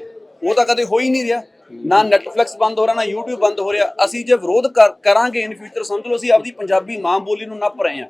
ਉਹ ਤਾਂ ਕਦੇ ਹੋ ਹੀ ਨਹੀਂ ਰਿਹਾ। ਨਾ ਨੈਟਫਲਿਕਸ ਬੰਦ ਹੋ ਰਿਹਾ, ਨਾ YouTube ਬੰਦ ਹੋ ਰਿਹਾ। ਅਸੀਂ ਜੇ ਵਿਰੋਧ ਕਰ- ਕਰਾਂਗੇ ਇਨ ਫਿਊਚਰ ਸਮਝ ਲਓ, ਅਸੀਂ ਆਪਦੀ ਪੰਜਾਬੀ ਮਾਂ ਬੋਲੀ ਨੂੰ ਨੱਪ ਰਹੇ ਹਾਂ।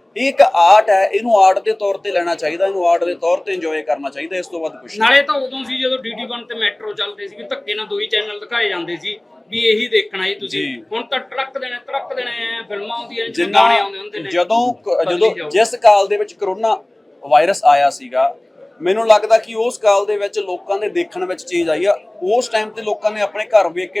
ਇਹ ਇੱਕ ਆਰਟ ਹੈ ਇਹਨੂੰ ਆਰਟ ਦੇ ਤੌਰ ਤੇ ਲੈਣਾ ਚਾਹੀਦਾ ਇਹਨੂੰ ਆਰਟ ਦੇ ਤੌਰ ਤੇ ਇੰਜੋਏ ਕਰਨਾ ਚਾਹੀਦਾ ਇਸ ਤੋਂ ਵੱਧ ਕੁਝ ਨਹੀਂ। ਨਾਲੇ ਤਾਂ ਉਦੋਂ ਸੀ ਜਦੋਂ ਡੀਡੀ1 ਤੇ ਮੈਟਰੋ ਚੱਲਦੇ ਸੀ ਵੀ ਧੱਕੇ ਨਾਲ ਦੋ ਹੀ ਚੈਨਲ ਦਿਖਾਏ ਜਾਂਦੇ ਸੀ ਵੀ ਇਹੀ ਦੇਖਣਾ ਜੀ ਤੁਸੀਂ। ਜੀ। ਹੁਣ ਤਾਂ ਟਰੱਕ ਦੇਣੇ ਟਰੱਕ ਦੇਣੇ ਐਂ ਫਿਲਮਾਂ ਆਉਂਦੀਆਂ ਨੇ ਜਿੰਨਾ ਗਾਣੇ ਆਉਂਦੇ ਹੁੰਦੇ ਨੇ। ਜਦੋਂ ਕ- ਬਦਲੀ ਜਦੋਂ ਜਾਓ। ਜਿਸ ਕਾਲ ਦੇ ਵਿੱਚ ਕਰੋਨਾ ਵਾਇਰਸ ਆਇਆ ਸੀਗਾ ਮੈਨੂੰ ਲੱਗਦਾ ਕਿ ਉਸ ਕਾਲ ਦੇ ਵਿੱਚ ਲੋਕਾਂ ਦੇ ਦੇਖਣ ਵਿੱਚ ਚੀਜ਼ ਆਈ ਆ। ਉਸ ਟਾਈਮ ਤੇ ਲੋਕਾਂ ਨੇ ਆਪਣੇ ਘਰ ਵੇਖ ਕੇ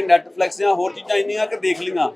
ਨੈਟਫਲਿਕਸ ਜਾਂ ਹੋਰ ਚੀਜ਼ਾਂ ਇੰਨੀਆਂ ਕਿ ਦੇਖ ਲੀਆਂ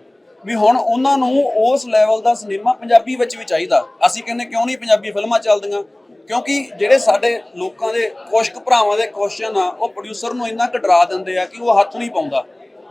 ਵੀ ਹੁਣ ਉਹਨਾਂ ਨੂੰ ਉਸ ਲੈਵਲ ਦਾ ਸਿਨੇਮਾ ਪੰਜਾਬੀ ਵਿੱਚ ਵੀ ਚਾਹੀਦਾ। ਅਸੀਂ ਕਹਿੰਦੇ ਕਿਉਂ ਨਹੀਂ ਪੰਜਾਬੀ ਫਿਲਮਾਂ ਚੱਲਦੀਆਂ? ਕਿਉਂਕਿ ਜਿਹੜੇ ਸਾਡੇ ਲੋਕਾਂ ਦੇ ਕੁਝ ਕੁ ਭਰਾਵਾਂ ਦੇ ਕੁਐਸਚਨ ਆ ਉਹ ਪ੍ਰੋਡਿਊਸਰ ਨੂੰ ਇੰਨਾ ਡਰਾ ਦਿੰਦੇ ਆ ਕਿ ਉਹ ਹੱਥ ਨਹੀਂ ਪਾਉਂਦਾ।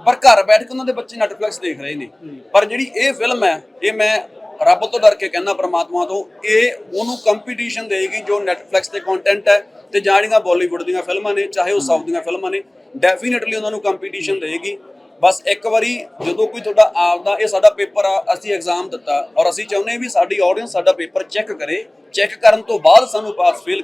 ਪਰ ਘਰ ਬੈਠ ਕੇ ਉਹਨਾਂ ਦੇ ਬੱਚੇ ਨੈਟਫਲਿਕਸ ਦੇਖ ਰਹੇ ਨੇ। ਪਰ ਜਿਹੜੀ ਇਹ ਫਿਲਮ ਹੈ ਇਹ ਮੈਂ ਰੱਬ ਤੋਂ ਡਰ ਕੇ ਕਹਿੰਦਾ ਪ੍ਰਮਾਤਮਾ ਤੋਂ ਇਹ ਉਹਨੂੰ ਕੰਪੀਟੀਸ਼ਨ ਦੇਗੀ ਜੋ ਨੈਟਫਲਿਕਸ ਤੇ ਕੰਟੈਂਟ ਹੈ ਤੇ ਜਿਹੜੀਆਂ ਬਾਲੀਵੁੱਡ ਦੀਆਂ ਫਿਲਮਾਂ ਨੇ ਚਾਹੇ ਉਹ ਸਾਊਥ ਦੀਆਂ ਫਿਲਮਾਂ ਨੇ ਡੈਫੀਨਿਟਲੀ ਉਹਨਾਂ ਨੂੰ ਕੰਪੀਟੀਸ਼ਨ ਦੇਗੀ ਬਸ ਇੱਕ ਵਾਰੀ ਜਦੋਂ ਕੋਈ ਤੁਹਾਡਾ ਆਪਦਾ ਇਹ ਸਾਡਾ ਪੇਪਰ ਆ ਅਸੀਂ ਐਗਜ਼ਾਮ ਦਿੱਤਾ ਔਰ ਅਸੀਂ ਚਾਹੁੰਦੇ ਵੀ ਸਾਡੀ ਆਡੀਅנס ਸਾਡਾ ਪੇਪਰ ਚੈੱਕ ਕਰੇ। ਚੈੱਕ ਕਰਨ ਤੋਂ ਬਾਅਦ ਸਾਨੂੰ ਪਾਸ ਫੇਲ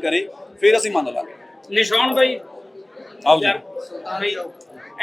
ਕਰੇ ਫਿਰ ਅਸੀਂ ਮੰਨ ਲਾਂਗੇ। ਨਿਸ਼ਾਨ ਬਾਈ। ਆਓ ਜੀ। ਬਈ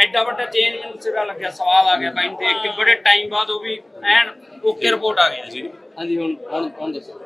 ਐਡਾ ਵੱਡਾ ਚੇਂਜ ਮੈਨੂੰ ਸਿਰਾ ਲੱਗਿਆ ਸਵਾਲ ਆ ਗਿਆ ਬਾਈ ਦੇਖ ਕੇ ਬੜੇ ਟਾਈਮ ਬਾਅਦ ਉਹ ਵੀ ਐਨ ਓਕੇ ਰਿਪੋਰਟ ਆ ਗਈ ਜੀ ਹਾਂਜੀ ਹੁਣ ਹੁਣ ਹੁਣ ਦੱਸੋ।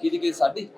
ਕਿਹਦੀ ਕੀ ਸਾਡੀ?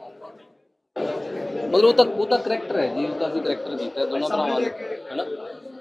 ਮਤਲਬ ਉਹ ਤਾਂ ਉਹ ਤਾਂ ਕਰੈਕਟਰ ਹੈ ਜੀ ਉਹ ਤਾਂ ਅਸੀਂ ਕਰੈਕਟਰ ਕੀਤਾ ਦੋਨਾਂ ਭਰਾਵਾਂ ਨੇ ਹੈਨਾ?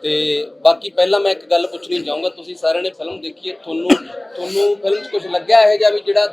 ਤੇ ਬਾਕੀ ਪਹਿਲਾਂ ਮੈਂ ਇੱਕ ਗੱਲ ਪੁੱਛਣੀ ਚਾਹੂੰਗਾ ਤੁਸੀਂ ਸਾਰਿਆਂ ਨੇ ਫਿਲਮ ਦੇਖੀ ਹੈ ਤੁਹਾਨੂੰ ਤੁਹਾਨੂੰ ਫਿਲਮ 'ਚ ਕੁਝ ਲੱਗਿਆ ਇਹ ਜਾਂ ਵੀ ਜਿਹੜਾ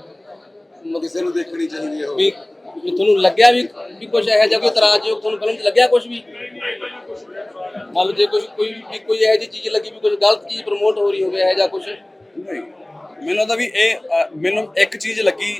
ਕਿਸੇ ਨੂੰ ਦੇਖਣੀ ਚਾਹੀਦੀ ਹੈ ਵੀ ਵੀ ਤੁਹਾਨੂੰ ਲੱਗਿਆ ਵੀ ਵੀ ਕੁਝ ਇਹੋ ਜਿਹਾ ਕੋਈ ਇਤਰਾਜ਼ਯੋਗ ਤੁਹਾਨੂੰ ਫਿਲਮ 'ਚ ਲੱਗਿਆ ਕੁਝ ਵੀ? ਮੰਨ ਲਓ ਜੇ ਕੁਝ ਕੋਈ ਵੀ ਕੋਈ ਇਹੋ ਜਿਹੀ ਚੀਜ਼ ਲੱਗੀ ਵੀ ਕੁਝ ਗਲਤ ਚੀਜ਼ ਪ੍ਰਮੋਟ ਹੋ ਰਹੀ ਹੋਵੇ ਇਹੋ ਜਿਹਾ ਕੁਝ ਨਹੀਂ। ਮੈਨੂੰ ਲੱਗਦਾ ਵੀ ਇਹ ਅ, ਮੈਨੂੰ ਇੱਕ ਚੀਜ਼ ਲੱਗੀ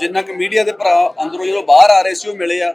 ਜਿੰਨਾ ਕਿ ਮੀਡੀਆ ਦੇ ਭਰਾ ਅੰਦਰੋਂ ਜਦੋਂ ਬਾਹਰ ਆ ਰਹੇ ਸੀ, ਉਹ ਮਿਲੇ ਆ।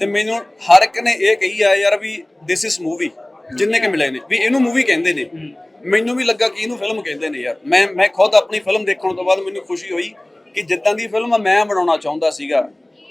ਤੇ ਮੈਨੂੰ ਹਰ ਇੱਕ ਨੇ ਇਹ ਕਹੀ ਆ, ਯਾਰ ਵੀ ਦਿਸ ਇਜ਼ ਮੂਵੀ ਜਿੰਨੇ ਕਿ ਮਿਲੇ ਨੇ। ਵੀ ਇਹਨੂੰ ਮੂਵੀ ਕਹਿੰਦੇ ਨੇ। ਮੈਨੂੰ ਵੀ ਲੱਗਾ ਕਿ ਇਹਨੂੰ ਫਿਲਮ ਕਹਿੰਦੇ ਨੇ ਯਾਰ। ਮੈਂ ਮੈਂ ਖੁਦ ਆਪਣੀ ਫਿਲਮ ਦੇਖਣ ਤੋਂ ਬਾਅਦ ਮੈਨੂੰ ਖੁਸ਼ੀ ਹੋਈ ਕਿ ਜਿੱਦਾਂ ਦੀ ਫਿਲਮ ਮੈਂ ਬਣਾਉਣਾ ਚਾਹੁੰਦਾ ਸੀਗਾ,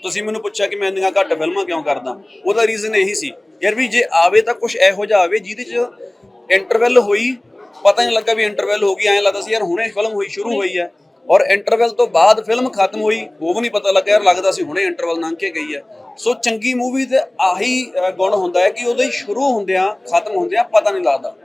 ਤੁਸੀਂ ਮੈਨੂੰ ਪੁੱਛਿਆ ਕਿ ਮੈਂ ਇੰਨੀਆਂ ਘੱਟ ਫਿਲਮਾਂ ਕਿਉਂ ਕਰਦਾ? ਉਹਦਾ ਰੀਜ਼ਨ ਇਹੀ ਸੀ। ਯਾਰ ਵੀ ਜੇ ਆਵੇ ਤਾਂ ਕੁਝ ਇਹੋ ਜਿਹਾ ਆਵੇ ਜਿਹਦੇ 'ਚ ਇੰਟਰਵੈਲ ਹੋਈ, ਪਤਾ ਨਹੀਂ ਲੱਗਾ ਵੀ ਇੰਟਰਵੈਲ ਹੋ ਗਈ, ਐਂ ਲੱਗਦਾ ਸੀ ਯਾਰ ਹੁਣੇ ਫਿਲਮ ਹੋਈ, ਸ਼ੁਰੂ ਹੋਈ ਹੈ ਔਰ ਇੰਟਰਵੈਲ ਤੋਂ ਬਾਅਦ ਫਿਲਮ ਖਤਮ ਹੋਈ, ਉਹ ਵੀ ਨਹੀਂ ਪਤਾ ਲੱਗਾ ਯਾਰ ਲੱਗਦਾ ਸੀ ਹੁਣੇ ਇੰਟਰਵੈਲ ਲੰਘ ਕੇ ਗਈ ਹੈ। ਸੋ ਚੰਗੀ ਮੂਵੀ ਤੇ ਆਹੀ ਗੁਣ ਹੁੰਦਾ ਹੈ ਕਿ ਉਹਦੇ ਸ਼ੁਰੂ ਹੁੰਦਿਆਂ, ਖਤਮ ਹੁੰਦਿਆਂ ਪਤਾ ਨਹੀਂ ਲੱਗਦਾ।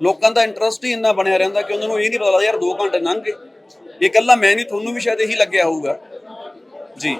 ਲੋਕਾਂ ਦਾ ਇੰਟਰਸਟ ਹੀ ਇੰਨਾ ਬਣਿਆ ਰਹਿੰਦਾ ਕਿ ਉਹਨਾਂ ਨੂੰ ਇਹ ਨਹੀਂ ਪਤਾ ਲੱਗਦਾ ਯਾਰ 2 ਘੰਟੇ ਲੰਘ ਗਏ। ਇਹ ਇਕੱਲਾ ਮੈਂ ਨਹੀਂ, ਤੁਹਾਨੂੰ ਵੀ ਸ਼ਾਇਦ ਇਹੀ ਲੱਗਿਆ ਹੋਊਗਾ। ਜੀ।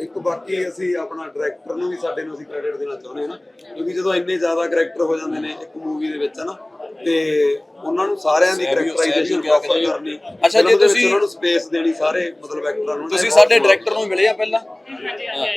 ਇੱਕ ਬਾਕੀ ਅਸੀਂ ਆਪਣਾ ਡਾਇਰੈਕਟਰ ਨੂੰ ਵੀ ਸਾਡੇ ਨੂੰ ਅਸੀਂ ਕ੍ਰੈਡਿਟ ਦੇਣਾ ਚਾਹੁੰਦੇ ਹਾਂ ਨਾ, ਕਿਉਂਕਿ ਜਦੋਂ ਇੰਨੇ ਜ਼ਿਆਦਾ ਕੈਰੈਕਟਰ ਹੋ ਜਾਂਦੇ ਨੇ ਇੱਕ ਮੂਵੀ ਦੇ ਵਿੱਚ ਨਾ ਤੇ ਉਹਨਾਂ ਨੂੰ ਸਾਰਿਆਂ ਦੀ ਕੈਰੈਕਟਰਾਈਜੇਸ਼ਨ ਪ੍ਰੋਪਰ। ਕਰਨੀ। ਅੱਛਾ, ਜੇ ਤੁਸੀਂ- ਉਹਨਾਂ ਨੂੰ ਸਪੇਸ ਦੇਣੀ ਸਾਰੇ ਮਤਲਬ ਐਕਟਰਾਂ ਨੂੰ। ਤੁਸੀਂ ਸਾਡੇ ਡਾਇਰੈਕਟਰ ਨੂੰ ਮਿਲੇ ਆ ਪਹਿਲਾਂ?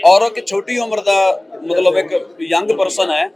ਔਰ ਉਹ ਕਿ ਛੋਟੀ ਉਮਰ ਦਾ ਮਤਲਬ ਇੱਕ ਯੰਗ ਪਰਸਨ ਹੈ।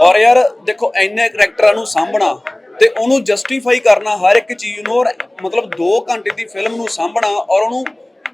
ਔਰ ਯਾਰ ਦੇਖੋ ਇੰਨੇ ਕਰੈਕਟਰਾਂ ਨੂੰ ਸਾਂਭਣਾ ਤੇ ਉਹਨੂੰ ਜਸਟੀਫਾਈ ਕਰਨਾ ਹਰ ਇੱਕ ਚੀਜ਼ ਨੂੰ ਔਰ ਮਤਲਬ 2 ਘੰਟੇ ਦੀ ਫਿਲਮ ਨੂੰ ਸਾਂਭਣਾ ਔਰ ਉਹਨੂੰ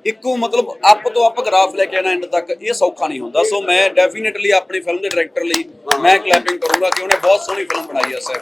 ਇੱਕੋ ਮਤਲਬ ਅਪ ਤੋਂ ਅਪ ਗ੍ਰਾਫ ਲੈ ਕੇ ਆਣਾ ਐਂਡ ਤੱਕ ਇਹ ਸੌਖਾ ਨਹੀਂ ਹੁੰਦਾ। ਸੋ ਮੈਂ ਡੈਫੀਨਿਟਲੀ ਆਪਣੀ ਫਿਲਮ ਦੇ ਡਾਇਰੈਕਟਰ ਲਈ ਮੈਂ ਕਲੈਪਿੰਗ ਕਰੂੰਗਾ ਕਿ ਉਹਨੇ ਬਹੁਤ ਸੋਹਣੀ ਫਿਲਮ ਬਣਾਈ ਹੈ ਸਰ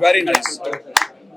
ਵੈਰੀ ਨਾਈਸ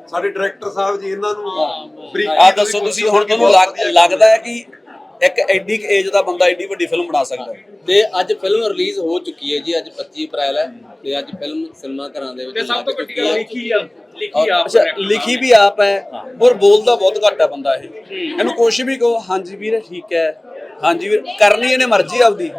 ਸਾਡੇ ਡਾਇਰੈਕਟਰ ਸਾਹਿਬ ਜੀ ਇਹਨਾਂ ਨੂੰ ਆ ਦੱਸੋ ਤੁਸੀਂ ਹੁਣ ਤੁਹਾਨੂੰ ਲੱਗ- ਲੱਗਦਾ ਹੈ ਕਿ ਇੱਕ ਐਡੀ ਏਜ ਦਾ ਬੰਦਾ ਐਡੀ ਵੱਡੀ ਫਿਲਮ ਬਣਾ ਸਕਦਾ ਹੈ। ਤੇ ਅੱਜ ਫਿਲਮ ਰਿਲੀਜ਼ ਹੋ ਚੁੱਕੀ ਹੈ ਜੀ ਅੱਜ 25 ਅਪ੍ਰੈਲ ਹੈ ਤੇ ਅੱਜ ਫਿਲਮ ਸਿਨੇਮਾ ਘਰਾਂ ਦੇ ਵਿੱਚ ਤੇ ਸਭ ਤੋਂ ਲੱਗ ਵੱਡੀ ਚੁੱਕੀ ਗੱਲ ਹੈ। ਲਿਖੀ ਆ ਲਿਖੀ ਆ ਅੱਛਾ ਲਿਖੀ ਵੀ ਆਪ ਹੈ ਔਰ ਬੋਲਦਾ ਬਹੁਤ ਘੱਟ ਹੈ ਬੰਦਾ ਇਹ। ਇਹਨੂੰ ਕੁਛ ਵੀ ਕਹੋ ਹਾਂਜੀ ਵੀਰੇ ਠੀਕ ਹੈ। ਹਾਂਜੀ ਵੀਰ ਕਰਨੀ ਇਹਨੇ ਮਰਜ਼ੀ ਆਪਦੀ।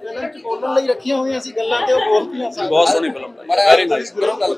ਫਿਲਮ ਚ ਬੋਲਣ ਲਈ ਰੱਖੀਆਂ ਹੋਈਆਂ ਸੀ ਗੱਲਾਂ ਤੇ ਉਹ ਬੋਲਦੀਆਂ ਸਨ ਬਹੁਤ ਸੋਹਣੀ ਫਿਲਮ ਹੈ ਵੈਰੀ ਨਾਈਸ ਬੋਲੋ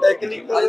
ਟੈਕਨੀਕਲ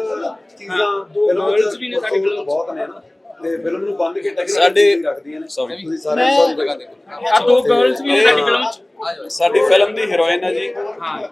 ਚੀਜ਼ਾਂ girls ਵੀ ਨੇ ਸਾਡੀ 'ਚ। ਬਹੁਤ ਨੇ ਨਾ। ਤੇ ਫਿਲਮ ਨੂੰ ਬੰਦ ਕੇ ਟੈਕਨੀਕਲ ਸਾਡੇ- ਰੱਖਦੀਆਂ ਨੇ? Sorry। ਤੁਸੀਂ ਸਾਰੇ ਮੈਂ- sorry ਜਗ੍ਹਾ ਤੇ ਆ ਦੋ ਗਰਲਸ ਵੀ ਨੇ ਸਾਡੀ ਫਿਲਮ ਚ। ਸਾਡੀ ਫਿਲਮ ਦੀ ਹੀਰੋਇਨ ਹੈ ਜੀ।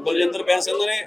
ਬਲਜਿੰਦਰ ਬੈਂਸ ਇਹਨਾਂ ਨੇ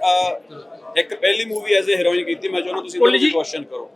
ਇੱਕ ਪਹਿਲੀ ਮੂਵੀ ਐਜ਼ ਅ ਹੀਰੋਇਨ ਕੀਤੀ। ਮੈਂ ਚਾਹੁੰਦਾ ਤੁਸੀਂ ਜੀ। ਕੁਐਸਚਨ ਕਰੋ।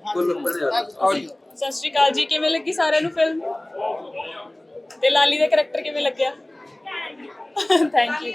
ਸਤਿ ਸ਼੍ਰੀ ਅਕਾਲ ਜੀ। ਕਿਵੇਂ ਲੱਗੀ ਸਾਰਿਆਂ ਨੂੰ ਫਿਲਮ ਤੇ ਲਾਲੀ ਦਾ ਕਰੈਕਟਰ ਕਿਵੇਂ ਲੱਗਿਆ? ਥੈਂਕ ਯੂ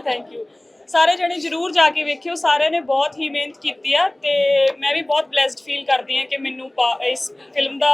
ਥੈਂਕ ਯੂ ਸਾਰੇ ਜਣੇ ਜਰੂਰ ਜਾ ਕੇ ਵੇਖਿਓ ਸਾਰਿਆਂ ਨੇ ਬਹੁਤ ਹੀ ਮਿਹਨਤ ਕੀਤੀ ਆ ਤੇ ਮੈਂ ਵੀ ਬਹੁਤ ਬlesed ਫੀਲ ਕਰਦੀ ਹਾਂ ਕਿ ਮੈਨੂੰ ਪਾ- ਇਸ ਫਿਲਮ ਦਾ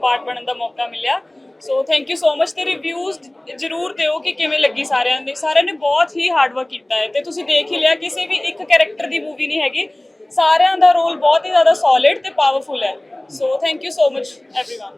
ਪਾਰਟ ਬਣਨ ਦਾ ਮੌਕਾ ਮਿਲਿਆ so thank you so much ਤੇ ਰਿਵਿਊਜ਼ ਜਰੂਰ ਦਿਓ ਕਿ ਕਿਵੇਂ ਲੱਗੀ ਸਾਰਿਆਂ ਨੇ ਸਾਰਿਆਂ ਨੇ ਬਹੁਤ ਹੀ ਹਾਰਡ ਵਰਕ ਕੀਤਾ ਹੈ ਤੇ ਤੁਸੀਂ ਦੇਖ ਹੀ ਲਿਆ ਕਿਸੇ ਵੀ ਇੱਕ ਕੈਰੈਕਟਰ ਦੀ ਮੂਵੀ ਨਹੀਂ ਹੈਗੀ ਸਾਰਿਆਂ ਦਾ ਰੋਲ ਬਹੁਤ ਹੀ ਜ਼ਿਆਦਾ ਸੋਲਿਡ ਤੇ ਪਾਵਰਫੁਲ ਹੈ so thank you so much everyone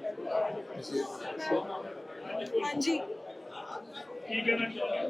ਹਾਂਜੀ ਕੀ ਕਹਿਣਾ ਚਾਹੁੰਦੇ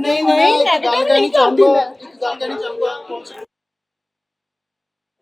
ਨਹੀਂ ਨਹੀਂ ਇੱਕ ਗੱਲ ਕਹਿਣੀ ਚਾਹੂੰਗਾ ਇੱਕ ਗੱਲ ਕਹਿਣੀ ਚਾਹੂੰਗਾ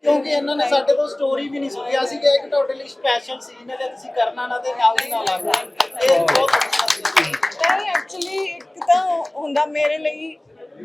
ਕਿਉਂਕਿ ਇਹਨਾਂ ਨੇ ਸਾਡੇ ਕੋਲ ਸਟੋਰੀ ਵੀ ਨਹੀਂ ਸੁਣੀ ਅਸੀਂ ਕਿ ਇੱਕ ਤੁਹਾਡੇ ਲਈ ਸਪੈਸ਼ਲ ਸੀਨ ਹੈ ਤੇ ਤੁਸੀਂ ਕਰਨਾ ਨਾ ਤੇ ਨਾਲ ਦੀ ਨਾਲ ਆਉਣਾ ਇਹ ਬਹੁਤ ਅੱਛਾ ਸੀ। ਨਹੀਂ ਐਕਚੁਅਲੀ ਇੱਕ ਤਾਂ ਹੁੰਦਾ ਮੇਰੇ ਲਈ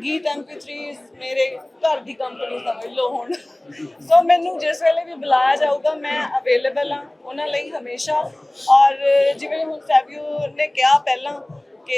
ਗੀਤ MP3 ਮੇਰੇ ਘਰ ਦੀ ਕੰਪਨੀ ਸਮਝ ਲਓ ਹੁਣ। ਸੋ ਮੈਨੂੰ ਜਿਸ ਵੇਲੇ ਵੀ ਬੁਲਾਇਆ ਜਾਊਗਾ ਮੈਂ ਅਵੇਲੇਬਲ ਹਾਂ ਉਹਨਾਂ ਲਈ ਹਮੇਸ਼ਾ। ਔਰ ਜਿਵੇਂ ਹੁਣ ਸੈਵਿਓ ਨੇ ਕਿਹਾ ਪਹਿਲਾਂ ਕਿ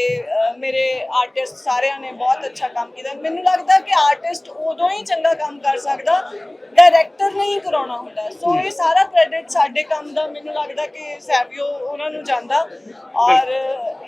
ਮੇਰੇ ਆਰਟਿਸਟ ਸਾਰਿਆਂ ਨੇ ਬਹੁਤ ਅੱਛਾ ਕੰਮ ਕੀਤਾ। ਮੈਨੂੰ ਲੱਗਦਾ ਕਿ ਆਰਟਿਸਟ ਉਦੋਂ ਹੀ ਚੰਗਾ ਕੰਮ ਕਰ ਸਕਦਾ ਡਾਇਰੈਕਟਰ ਨਹੀਂ ਕਰਾਉਣਾ ਹੁੰਦਾ। ਸੋ ਇਹ ਸਾਰਾ ਕ੍ਰੈਡਿਟ ਸਾਡੇ ਕੰਮ ਦਾ, ਮੈਨੂੰ ਲੱਗਦਾ ਕਿ ਸੈਵਿਓ ਉਹਨਾਂ ਨੂੰ ਜਾਂਦਾ। ਔਰ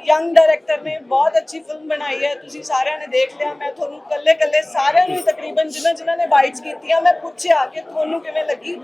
ਯੰਗ ਡਾਇਰੈਕਟਰ ਨੇ ਬਹੁਤ ਅੱਛੀ ਫਿਲਮ ਬਣਾਈ ਹੈ। ਤੁਸੀਂ ਸਾਰਿਆਂ ਨੇ ਦੇਖ ਲਿਆ। ਮੈਂ ਤੁਹਾਨੂੰ ਕੱਲੇ ਕੱਲੇ ਸਾਰਿਆਂ ਨੂੰ ਤਕਰੀਬਨ ਜਿਨ੍ਹਾਂ ਜਿਨ੍ਹਾਂ ਨੇ ਬਾਈਟਸ ਕੀਤੀਆਂ, ਮੈਂ ਪੁੱਛਿਆ ਕਿ ਤੁਹਾਨੂੰ ਕਿਵੇਂ ਲੱਗੀ?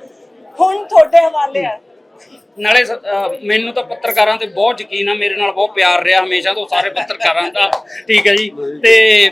ਹੁਣ ਤੁਹਾਡੇ ਹਵਾਲੇ ਆ ਨਾਲੇ ਸ- ਅਹ ਮੈਨੂੰ ਤਾਂ ਪੱਤਰਕਾਰਾਂ ਤੇ ਬਹੁਤ ਯਕੀਨ ਆ, ਮੇਰੇ ਨਾਲ ਬਹੁਤ ਪਿਆਰ ਰਿਹਾ ਹਮੇਸ਼ਾ ਤੋਂ, ਸਾਰੇ ਪੱਤਰਕਾਰਾਂ ਦਾ। ਠੀਕ ਹੈ ਜੀ। ਤੇ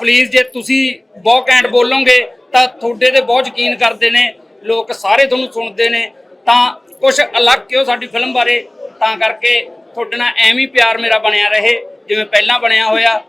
ਪਲੀਜ਼ ਜੇ ਤੁਸੀਂ ਬਹੁਤ ਘੈਂਟ ਬੋਲੋਗੇ, ਤਾਂ ਤੁਹਾਡੇ ਤੇ ਬਹੁਤ ਯਕੀਨ ਕਰਦੇ ਨੇ, ਲੋਕ ਸਾਰੇ ਤੁਹਾਨੂੰ ਸੁਣਦੇ ਨੇ। ਤਾਂ ਕੁਝ ਅਲੱਗ ਕਿਉਂ ਸਾਡੀ ਫਿਲਮ ਬਾਰੇ? ਤਾਂ ਕਰਕੇ ਤੁਹਾਡੇ ਨਾਲ ਐਵੇਂ ਹੀ ਪਿਆਰ ਮੇਰਾ ਬਣਿਆ ਰਹੇ, ਜਿਵੇਂ ਪਹਿਲਾਂ ਬਣਿਆ ਹੋਇਆ।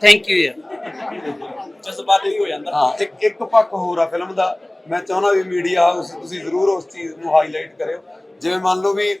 ਥੈਂਕ ਯੂ ਯਾਰ ਜਜ਼ਬਾਤੀ ਹੋ ਜਾਂਦਾ ਹਾਂ, ਇੱਕ ਇੱਕ ਪੱਖ ਹੋਰ ਆ ਫਿਲਮ ਦਾ। ਮੈਂ ਚਾਹੁੰਦਾ ਵੀ ਮੀਡੀਆ ਹਾਊਸ ਤੁਸੀਂ ਜ਼ਰੂਰ ਉਸ ਚੀਜ਼ ਨੂੰ ਹਾਈਲਾਈਟ ਕਰਿਓ। ਜਿਵੇਂ ਮੰਨ ਲਓ ਵੀ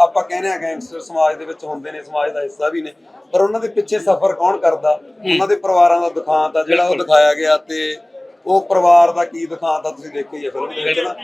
ਆਪਾਂ ਕਹਿੰਦੇ ਆ ਗੈਂਗਸਟਰ ਸਮਾਜ ਦੇ ਵਿੱਚ ਹੁੰਦੇ ਨੇ ਸਮਾਜ ਦਾ ਹਿੱਸਾ ਵੀ ਨੇ ਪਰ ਉਹਨਾਂ ਦੇ ਪਿੱਛੇ ਸਫ਼ਰ ਕੌਣ ਕਰਦਾ? ਉਹਨਾਂ ਦੇ ਪਰਿਵਾਰਾਂ ਦਾ ਦੁਖਾਂਤ ਆ ਜਿਹੜਾ ਉਹ ਦਿਖਾਇਆ ਗਿਆ ਤੇ ਉਹ ਪਰਿਵਾਰ ਦਾ ਕੀ ਦੁਖਾਂਤ ਆ ਤੁਸੀਂ ਦੇਖਿਆ ਹੀ ਆ ਫਿਲਮ ਦੇ ਵਿੱਚ ਨਾ।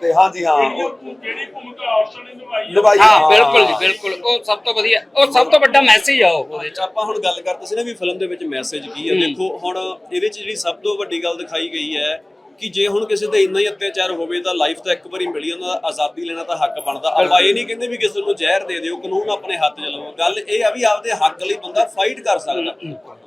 ਤੇ ਹਾਂਜੀ ਹਾਂ। ਕਿਹੜੀ ਭੂਮਿਕਾ ਔਰਤਾਂ ਨੇ ਨਿਭਾਈ ਹੈ ਨਿਭਾਈ ਹਾਂ ਬਿਲਕੁਲ ਜੀ ਬਿਲਕੁਲ। ਉਹ ਸਭ ਤੋਂ ਵਧੀਆ ਉਹ ਸਭ ਤੋਂ ਵੱਡਾ ਮੈਸੇਜ ਆ ਉਹ ਉਹਦੇ ਚ। ਆਪਾਂ ਹੁਣ ਗੱਲ ਕਰਦੇ ਸੀ ਨਾ ਵੀ ਫਿਲਮ ਦੇ ਵਿੱਚ ਮੈਸੇਜ ਕੀ ਹੈ। ਦੇਖੋ ਹੁਣ ਇਹਦੇ ਚ ਜਿਹੜੀ ਸਭ ਤੋਂ ਵੱਡੀ ਗੱਲ ਦਿਖਾਈ ਗਈ ਹੈ ਕਿ ਜੇ ਹੁਣ ਕਿਸੇ ਤੇ ਇੰਨਾ ਹੀ ਅਤਿਆਚਾਰ ਹੋਵੇ ਤਾਂ ਲਾਈਫ ਤਾਂ ਇੱਕ ਵਾਰੀ ਮਿਲੀ ਉਹਨਾਂ ਦਾ ਆਜ਼ਾਦੀ ਲੈਣਾ ਤਾਂ ਹੱਕ ਬਣਦਾ। ਆਪਾਂ ਇਹ ਨਹੀਂ ਕਹਿੰਦੇ ਵੀ ਕਿਸੇ ਨੂੰ ਜ਼ਹਿਰ ਦੇ ਦਿਓ ਕਾਨੂੰਨ ਆਪਣੇ ਹੱਥ 'ਚ ਲਵੋ। ਗੱਲ ਇਹ ਆ ਵੀ ਆਪਦੇ ਹੱਕ ਲਈ ਬੰਦਾ ਫਾਈਟ ਕਰ ਸਕਦਾ।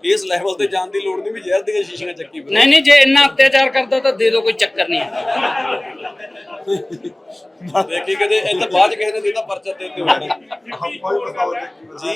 ਇਸ ਲੈਵਲ ਤੇ ਜਾਣ ਦੀ ਲੋੜ ਨਹੀਂ ਵੀ ਜ਼ਹਿਰ ਦੀਆਂ ਸ਼ੀਸ਼ੀਆਂ ਚੱਕੀ ਫਿਰੋ। ਨਹੀਂ ਨਹੀਂ ਜੇ ਇੰਨਾ ਅਤਿਆਚਾਰ ਕਰਦਾ ਤਾਂ ਦੇ ਦਿਓ ਕੋਈ ਚੱਕਰ ਨਹੀਂ ਦੇਖੀ ਕਦੇ ਇਹ ਤਾਂ ਬਾਅਦ 'ਚ ਕਿਸੇ ਨੇ ਦਿੱਤਾ ਪਰਚਾ ਦੇ ਦਿਓ। ਮੈਡਮ ਜੀ।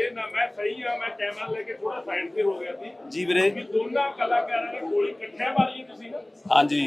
ਇਹ ਨਾ ਮੈਂ ਸਹੀ ਆ ਮੈਂ ਕੈਮਰਾ ਲੈ ਕੇ ਥੋੜਾ ਸਾਈਡ ਤੇ ਹੋ ਗਿਆ ਸੀ। ਜੀ ਵੀਰੇ। ਦੋਨਾਂ ਕਲਾਕਾਰਾਂ ਨੇ ਗੋਲੀ ਇਕੱਠਿਆਂ ਮਾਰੀ। ਤੁਸੀਂ ਨਾ? ਹਾਂਜੀ।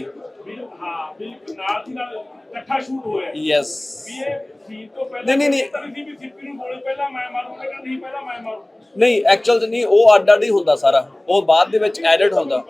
ਵੀ ਹਾਂ ਵੀ ਨਾਲ ਦੀ ਨਾਲ ਇਕੱਠਾ ਸ਼ੂਟ ਹੋਇਆ। ਯੈਸ ਵੀ ਇਹ ਸੀਨ ਤੋਂ ਪਹਿਲਾਂ ਨਹੀਂ, ਨਹੀਂ, ਨਹੀਂ। ਪਤਾ ਸੀ ਵੀ ਸਿੱਪੀ ਨੂੰ ਗੋਲੀ ਪਹਿਲਾਂ ਮੈਂ ਮਾਰੂੰਗਾ ਕਿ ਨਹੀਂ ਪਹਿਲਾਂ ਮੈਂ ਮਾਰੂ। ਨਹੀਂ ਐਕਚੁਅਲ 'ਚ ਨਹੀਂ ਉਹ ਅੱਡ ਅੱਡ ਹੀ ਹੁੰਦਾ ਸਾਰਾ। ਉਹ ਬਾਅਦ ਦੇ ਵਿੱਚ ਐਡਿਟ ਹੁੰਦਾ।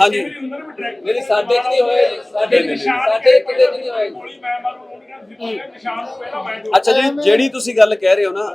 ਹਾਂਜੀ। ਹੁੰਦਾ ਨਾ ਵੀ ਨਹੀਂ ਸਾਡੇ ਚ ਨਹੀਂ ਹੋਇਆ ਜੀ, ਸਾਡੇ ਚ ਨਹੀਂ, ਸਾਡੇ ਕਿਤੇ ਚ ਨਹੀਂ ਹੋਇਆ ਜੀ। ਗੋਲੀ ਮੈਂ ਮਾਰੂ ਉਹਨੇ ਕਹਿੰਦਾ ਸਿੱਪੀ ਨੇ ਨਿਸ਼ਾਨ ਨੂੰ ਪਹਿਲਾਂ ਮੈਂ ਅੱਛਾ ਜੀ ਜਿਹੜੀ ਤੁਸੀਂ ਗੱਲ ਕਹਿ ਰਹੇ ਹੋ ਨਾ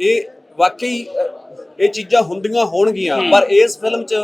ਇਹ ਵਾਕਈ ਅ, ਇਹ ਚੀਜ਼ਾਂ ਹੁੰਦੀਆਂ ਹੋਣਗੀਆਂ ਪਰ ਇਸ ਫਿਲਮ 'ਚ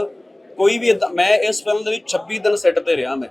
ਕੋਈ ਵੀ ਏਦਾਂ- ਮੈਂ ਇਸ ਫਿਲਮ ਦੇ ਵਿੱਚ 26 ਦਿਨ ਸੈੱਟ ਤੇ ਰਿਹਾ ਮੈਂ।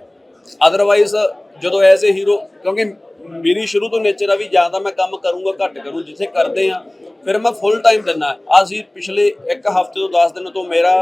ਅਦਰਵਾਈਜ਼ ਜਦੋਂ ਐਜ਼ ਅ ਹੀਰੋ ਕਿਉਂਕਿ ਮੇਰੀ ਸ਼ੁਰੂ ਤੋਂ ਨੇਚਰ ਆ ਵੀ ਜਾਂ ਤਾਂ ਮੈਂ ਕੰਮ ਕਰੂੰਗਾ, ਘੱਟ ਕਰੂੰ, ਜਿੱਥੇ ਕਰਦੇ ਆ, ਫਿਰ ਮੈਂ ਫੁੱਲ ਟਾਈਮ ਦਿੰਨਾ ਅਸੀਂ ਪਿਛਲੇ ਇੱਕ ਹਫ਼ਤੇ ਤੋਂ 10 ਦਿਨ ਤੋਂ ਮੇਰਾ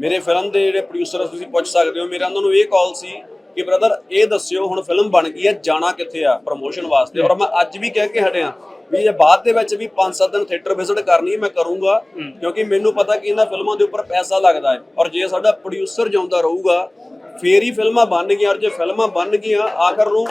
ਮੇਰੇ ਫਿਲਮ ਦੇ ਜਿਹੜੇ ਪ੍ਰੋਡਿਊਸਰ ਤੁਸੀਂ ਪੁੱਛ ਸਕਦੇ ਹੋ, ਮੇਰਾ ਉਹਨਾਂ ਨੂੰ ਇਹ ਕਾਲ ਸੀ ਕਿ ਬ੍ਰਦਰ ਇਹ ਦੱਸਿਓ ਹੁਣ ਫਿਲਮ ਬਣ ਗਈ ਹੈ ਜਾਣਾ ਕਿੱਥੇ ਆ ਪ੍ਰੋਮੋਸ਼ਨ ਵਾਸਤੇ? ਔਰ ਮੈਂ ਅੱਜ ਵੀ ਕਹਿ ਕੇ ਹਟਿਆ ਵੀ ਇਹ ਬਾਅਦ ਦੇ ਵਿੱਚ ਵੀ 5-7 ਦਿਨ ਥੀਏਟਰ ਵਿਜ਼ਿਟ ਕਰਨੀ ਮੈਂ ਕਰੂੰਗਾ ਕਿਉਂਕਿ ਮੈਨੂੰ ਪਤਾ ਕਿ ਇਹਨਾਂ ਫਿਲਮਾਂ ਦੇ ਉੱਪਰ ਪੈਸਾ ਲੱਗਦਾ ਹੈ। ਔਰ ਜੇ ਸਾਡਾ ਪ੍ਰੋਡਿਊਸਰ ਜਿਉਂਦਾ ਰਹੂਗਾ ਫੇਰ ਹੀ ਫਿਲਮਾਂ ਬਣ ਗਈਆਂ। ਔਰ ਜੇ ਫਿਲਮਾਂ ਬਣ ਗਈਆਂ ਆਖਰ ਨੂੰ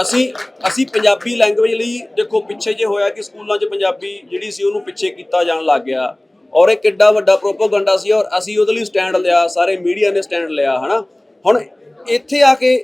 ਅਸੀਂ ਅਸੀਂ ਪੰਜਾਬੀ ਲੈਂਗੁਏਜ ਲਈ ਦੇਖੋ ਪਿੱਛੇ ਜੇ ਹੋਇਆ ਕਿ ਸਕੂਲਾਂ 'ਚ ਪੰਜਾਬੀ ਜਿਹੜੀ ਸੀ ਉਹਨੂੰ ਪਿੱਛੇ ਕੀਤਾ ਜਾਣ ਲੱਗ ਗਿਆ। ਔਰ ਇਹ ਕਿੱਡਾ ਵੱਡਾ ਪ੍ਰੋਪਾਗੈਂਡਾ ਸੀ। ਔਰ ਅਸੀਂ ਉਹਦੇ ਲਈ ਸਟੈਂਡ ਲਿਆ ਸਾਰੇ ਮੀਡੀਆ ਨੇ ਸਟੈਂਡ ਲਿਆ ਹਨਾ? ਹੁਣ ਇੱਥੇ ਆ ਕੇ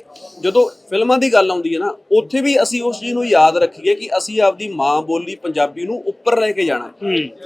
ਜਦੋਂ ਫਿਲਮਾਂ ਦੀ ਗੱਲ ਆਉਂਦੀ ਹੈ ਨਾ ਉੱਥੇ ਵੀ ਅਸੀਂ ਉਸ ਚੀਜ਼ ਨੂੰ ਯਾਦ ਰੱਖੀਏ ਕਿ ਅਸੀਂ ਆਪਦੀ ਮਾਂ ਬੋਲੀ ਪੰਜਾਬੀ ਨੂੰ ਉੱਪਰ ਲੈ ਕੇ ਜਾਣਾ ਹੈ।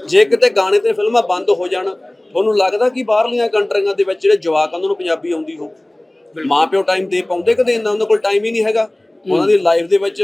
ਜੇ ਕਿਤੇ ਗਾਣੇ ਤੇ ਫਿਲਮਾਂ ਬੰਦ ਹੋ ਜਾਣ ਤੁਹਾਨੂੰ ਲੱਗਦਾ ਕਿ ਬਾਹਰਲੀਆਂ ਕੰਟਰੀਆਂ ਦੇ ਵਿੱਚ ਜਿਹੜੇ ਜਵਾਕ ਆ, ਉਹਨਾਂ ਨੂੰ ਪੰਜਾਬੀ ਆਉਂਦੀ ਹੋ ਮਾਂ ਪਿਓ ਟਾਈਮ ਦੇ ਪਾਉਂਦੇ ਕਦੇ ਇੰਨਾ ਉਹਨਾਂ ਕੋਲ ਟਾਈਮ ਹੀ ਨਹੀਂ ਹੈਗਾ। ਉਹਨਾਂ ਦੀ ਲਾਈਫ ਦੇ ਵਿੱਚ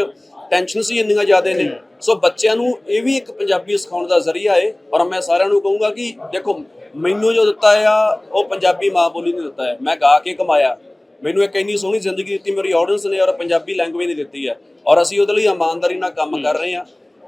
ਟੈਨਸ਼ਨਸ ਹੀ ਇੰਨੀਆਂ ਜ਼ਿਆਦੇ ਨੇ। ਸੋ ਬੱਚਿਆਂ ਨੂੰ ਇਹ ਵੀ ਇੱਕ ਪੰਜਾਬੀ ਸਿਖਾਉਣ ਦਾ ਜ਼ਰੀਆ ਹੈ ਔਰ ਮੈਂ ਸਾਰਿਆਂ ਨੂੰ ਕਹੂੰਗਾ ਕਿ ਦੇਖੋ ਮੈਨੂੰ ਜੋ ਦਿੱਤਾ ਆ, ਉਹ ਪੰਜਾਬੀ ਮਾਂ ਬੋਲੀ ਨੇ ਦਿੱਤਾ ਹੈ। ਮੈਂ ਗਾ ਕੇ ਕਮਾਇਆ। ਮੈਨੂੰ ਇੱਕ ਇੰਨੀ ਸੋਹਣੀ ਜ਼ਿੰਦਗੀ ਦਿੱਤੀ, ਮੇਰੀ ਆਡੀਅנס ਨੇ ਔਰ ਪੰਜਾਬੀ ਲੈਂਗੁਏਜ ਨੇ ਦਿੱਤੀ ਹੈ। ਔਰ ਅਸੀਂ ਉਹਦੇ ਲਈ ਇਮਾਨਦਾਰੀ ਨਾਲ ਕੰਮ ਕਰ ਰਹੇ ਹਾਂ।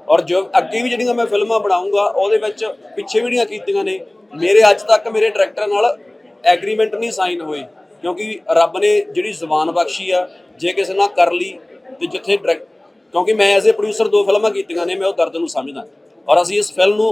ਔਰ ਜੋ ਅੱਗੇ ਵੀ ਜਿਹੜੀਆਂ ਮੈਂ ਫਿਲਮਾਂ ਬਣਾਉਂਗਾ, ਉਹਦੇ ਵਿੱਚ ਪਿੱਛੇ ਵੀ ਜਿਹੜੀਆਂ ਕੀਤੀਆਂ ਨੇ, ਮੇਰੇ ਅੱਜ ਤੱਕ ਮੇਰੇ ਡਾਇਰੈਕਟਰ ਨਾਲ ਐਗਰੀਮੈਂਟ ਨਹੀਂ ਸਾਈਨ ਹੋਈ। ਕਿਉਂਕਿ ਰੱਬ ਨੇ ਜਿਹੜੀ ਜ਼ੁਬਾਨ ਬਖਸ਼ੀ ਆ, ਜੇ ਕਿਸੇ ਨਾਲ ਕਰ ਲਈ ਤੇ ਜਿੱਥੇ ਡਾਇਰੈਕਟ ਕਿਉਂਕਿ ਮੈਂ ਐਜ਼ ਅ ਪ੍ਰੋਡਿਊਸਰ ਦੋ ਫਿਲਮਾਂ ਕੀਤੀਆਂ ਨੇ, ਮੈਂ ਉਹ ਦਰਦ ਨੂੰ ਸਮਝਦਾ। ਔਰ ਅਸੀਂ ਇਸ ਫਿਲਮ ਨੂੰ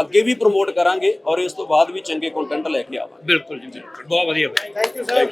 ਅੱਗੇ ਵੀ ਪ੍ਰਮੋਟ ਕਰਾਂਗੇ ਔਰ ਇਸ ਤੋਂ ਬਾਅਦ ਵੀ ਚੰਗੇ ਕੰਟੈਂਟ ਲੈ ਕੇ ਆਵਾਂਗੇ। ਬਿਲਕੁਲ ਜੀ ਬਿਲਕੁਲ। ਬਹੁਤ ਵਧੀਆ ਬਾਈ ਥੈਂਕ ਯੂ ਸਰ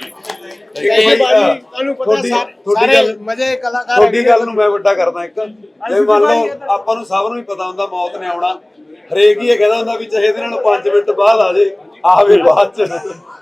ਤੁਹਾਨੂੰ ਪਤਾ ਸਾਰੇ ਗੱਲ- ਮਜ਼ੇ ਕਲਾਕਾਰ ਤੁਹਾਡੀ ਗੱਲ ਨੂੰ ਮੈਂ ਵੱਡਾ ਕਰਦਾ ਇੱਕ। ਜੇ ਮੰਨ ਲਓ ਆਪਾਂ ਨੂੰ ਸਭ ਨੂੰ ਹੀ ਪਤਾ ਹੁੰਦਾ ਮੌਤ ਨੇ ਆਉਣਾ। ਹਰੇਕ ਹੀ ਇਹ ਕਹਿੰਦਾ ਹੁੰਦਾ ਵੀ ਚਾਹੇ ਇਹਦੇ ਨਾਲੋਂ 5 ਮਿੰਟ ਬਾਅਦ ਆ ਜੇ ਆਵੇ ਬਾਅਦ ਚ।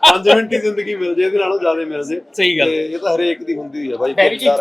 5 ਮਿੰਟ ਹੀ ਜ਼ਿੰਦਗੀ ਮਿਲ ਜੇ ਇਹਦੇ ਨਾਲੋਂ ਜ਼ਿਆਦਾ ਮਿਲ ਜੇ। ਸਹੀ ਗੱਲ। ਇਹ ਤਾਂ ਹਰੇਕ ਦੀ ਹੁੰਦੀ ਹੈ ਬਾਈ ਕਰ ਦਿਓ।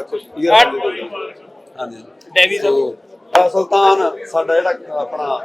ਹਾਂਜੀ। ਡੈਵੀ ਸਾਹਿਬ ਸੁਲਤਾਨ, ਸਾਡਾ ਜਿਹੜਾ ਆਪਣਾ,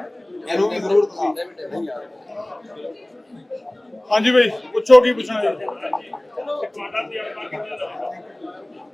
ਇਹਨੂੰ ਵੀ ਜ਼ਰੂਰ ਤੁਸੀਂ ਹਾਂਜੀ ਬਈ, ਪੁੱਛੋ ਕੀ ਪੁੱਛਣਾ ਜੀ।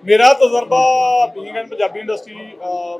ਮੇਰਾ ਤਜਰਬਾ ਬੀਇੰਗ ਇਨ ਪੰਜਾਬੀ ਇੰਡਸਟਰੀ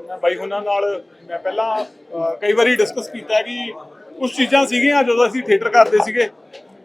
ਮੈਂ ਬਾਈ ਹੁਣਾਂ ਨਾਲ, ਮੈਂ ਪਹਿਲਾਂ ਕਈ ਵਾਰੀ ਡਿਸਕਸ ਕੀਤਾ ਕਿ ਕੁਝ ਚੀਜ਼ਾਂ ਸੀਗੀਆਂ ਜਦੋਂ ਅਸੀਂ ਥੀਏਟਰ ਕਰਦੇ ਸੀਗੇ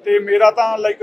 ਤੇ ਮੇਰਾ ਤਾਂ ਲਾਈਕ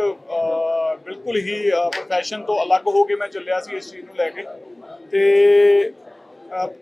ਬਿਲਕੁਲ ਹੀ ਪ੍ਰੋਫੈਸ਼ਨ ਤੋਂ ਅਲੱਗ ਹੋ ਕੇ ਮੈਂ ਚੱਲਿਆ ਸੀ ਇਸ ਚੀਜ਼ ਨੂੰ ਲੈ ਕੇ ਤੇ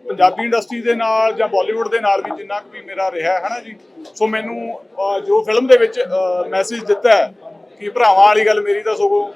ਪੰਜਾਬੀ ਇੰਡਸਟਰੀ ਦੇ ਨਾਲ ਜਾਂ ਬਾਲੀਵੁੱਡ ਦੇ ਨਾਲ ਵੀ ਜਿੰਨਾ ਕੁ ਵੀ ਮੇਰਾ ਰਿਹਾ ਹੈ ਨਾ ਜੀ? ਸੋ ਮੈਨੂੰ ਜੋ ਫਿਲਮ ਦੇ ਵਿੱਚ ਮੈਸੇਜ ਦਿੱਤਾ ਹੈ ਕਿ ਭਰਾਵਾਂ ਵਾਲੀ ਗੱਲ ਮੇਰੀ ਤਾਂ ਸਗੋਂ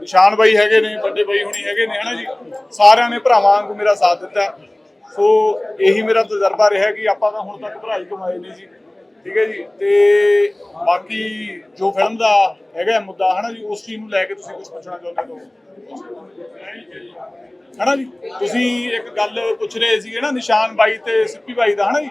ਨਿਸ਼ਾਨ ਬਾਈ ਹੈਗੇ ਨੇ, ਵੱਡੇ ਬਾਈ ਹੁਣੀ ਹੈਗੇ ਨੇ, ਹਨਾ ਜੀ? ਸਾਰਿਆਂ ਨੇ ਭਰਾਵਾਂ ਵਾਂਗੂ ਮੇਰਾ ਸਾਥ ਦਿੱਤਾ ਸੋ ਇਹੀ ਮੇਰਾ ਤਜਰਬਾ ਰਿਹਾ ਕਿ ਆਪਾਂ ਤਾਂ ਹੁਣ ਤੱਕ ਭਰਾ ਹੀ ਕਮਾਏ ਨੇ ਜੀ ਠੀਕ ਹੈ ਜੀ? ਤੇ ਬਾਕੀ ਜੋ ਫਿਲਮ ਦਾ ਹੈਗਾ ਮੁੱਦਾ, ਹਨਾ ਜੀ, ਉਸ ਚੀਜ਼ ਨੂੰ ਲੈ ਕੇ ਤੁਸੀਂ ਕੁਝ ਪੁੱਛਣਾ ਚਾਹੁੰਦੇ ਹੋ? ਹਨਾ ਜੀ? ਤੁਸੀਂ ਇੱਕ ਗੱਲ ਪੁੱਛ ਰਹੇ ਸੀਗੇ ਨਾ, ਨਿਸ਼ਾਨ ਬਾਈ ਤੇ ਸਿੱਪੀ ਬਾਈ ਦਾ, ਹਨਾ ਜੀ?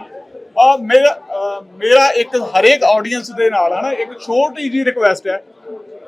ਆ ਮੇਰਾ ਮੇਰਾ ਇੱਕ ਹਰੇਕ ਆਡੀਅנס ਦੇ ਨਾਲ, ਹਨਾ, ਇੱਕ ਛੋਟੀ ਜੀ ਰਿਕੁਐਸਟ ਹੈ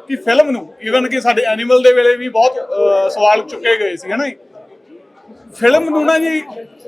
ਕਿ ਫਿਲਮ ਨੂੰ ਈਵਨ ਕਿ ਸਾਡੇ ਐਨੀਮਲ ਦੇ ਵੇਲੇ ਵੀ ਬਹੁਤ ਸਵਾਲ ਚੁੱਕੇ ਗਏ ਸੀ, ਹਨਾ ਜੀ? ਫਿਲਮ ਨੂੰ ਨਾ ਜੀ,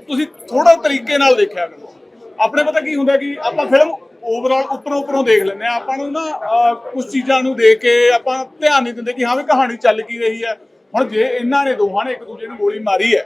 ਤੁਸੀਂ ਥੋੜਾ ਤਰੀਕੇ ਨਾਲ ਦੇਖਿਆ ਕਰੋ। ਆਪਣੇ ਪਤਾ ਕੀ ਹੁੰਦਾ ਕਿ ਆਪਾਂ ਫਿਲਮ ਓਵਰਆਲ ਉੱਪਰੋਂ ਉੱਪਰੋਂ ਦੇਖ ਲੈਂਦੇ ਆ ਆਪਾਂ ਨੂੰ ਨਾ ਕੁਝ ਚੀਜ਼ਾਂ ਨੂੰ ਦੇਖ ਕੇ ਆਪਾਂ ਧਿਆਨ ਨਹੀਂ ਦਿੰਦੇ ਕਿ ਹਾਂ ਵੀ ਕਹਾਣੀ ਚੱਲ ਕੀ ਰਹੀ ਹੈ। ਹੁਣ ਜੇ ਇਹਨਾਂ ਨੇ ਦੋਹਾਂ ਨੇ ਇੱਕ ਦੂਜੇ ਨੂੰ ਗੋਲੀ ਮਾਰੀ ਹੈ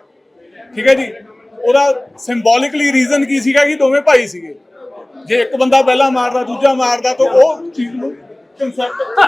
ਠੀਕ ਹੈ ਜੀ ਉਹਦਾ ਸਿੰਬੋਲਿਕਲੀ ਰੀਜ਼ਨ ਕੀ ਸੀਗਾ ਕਿ ਦੋਵੇਂ ਭਾਈ ਸੀਗੇ? ਜੇ ਇੱਕ ਬੰਦਾ ਪਹਿਲਾਂ ਮਾਰਦਾ ਦੂਜਾ ਮਾਰਦਾ ਤਾਂ ਉਹ ਚੀਜ਼ ਨੂੰ ਕਨਸੈਪਟ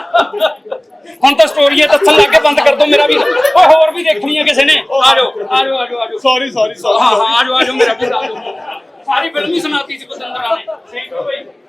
ਹੁਣ ਤਾਂ ਸਟੋਰੀਆਂ ਦੱਸਣ ਲੱਗ ਬੰਦ ਕਰ ਦੋ ਮੇਰਾ ਵੀ। ਉਹ ਹੋਰ ਵੀ ਦੇਖਣੀ ਹੈ ਕਿਸੇ ਨੇ। ਆ ਜਾਓ ਆ ਜਾਓ ਆ ਜਾਓ ਆ ਜਾਓ। ਸੌਰੀ ਸੌਰੀ ਹਾਂ ਸੌਰੀ ਹਾਂ ਆ ਜਾਓ ਆ ਜਾਓ ਮੇਰਾ ਵੀ ਆ ਜਾਓ ਸਾਰੀ ਫਿਲਮ ਹੀ ਸੁਣਾਤੀ ਸੀ ਬਤੰਦਰਾ ਨੇ। ਠੀਕ ਹੋ ਬਈ